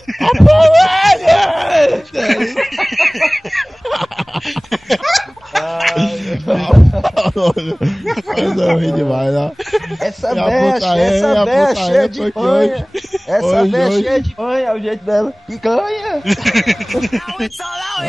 Mas eu ri demais, ó. Essa véia, putaria, essa véia cheia de manha. Essa hoje, véia hoje. cheia de manha, é o jeito dela. E ganha.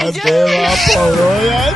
Até lá, Polônia.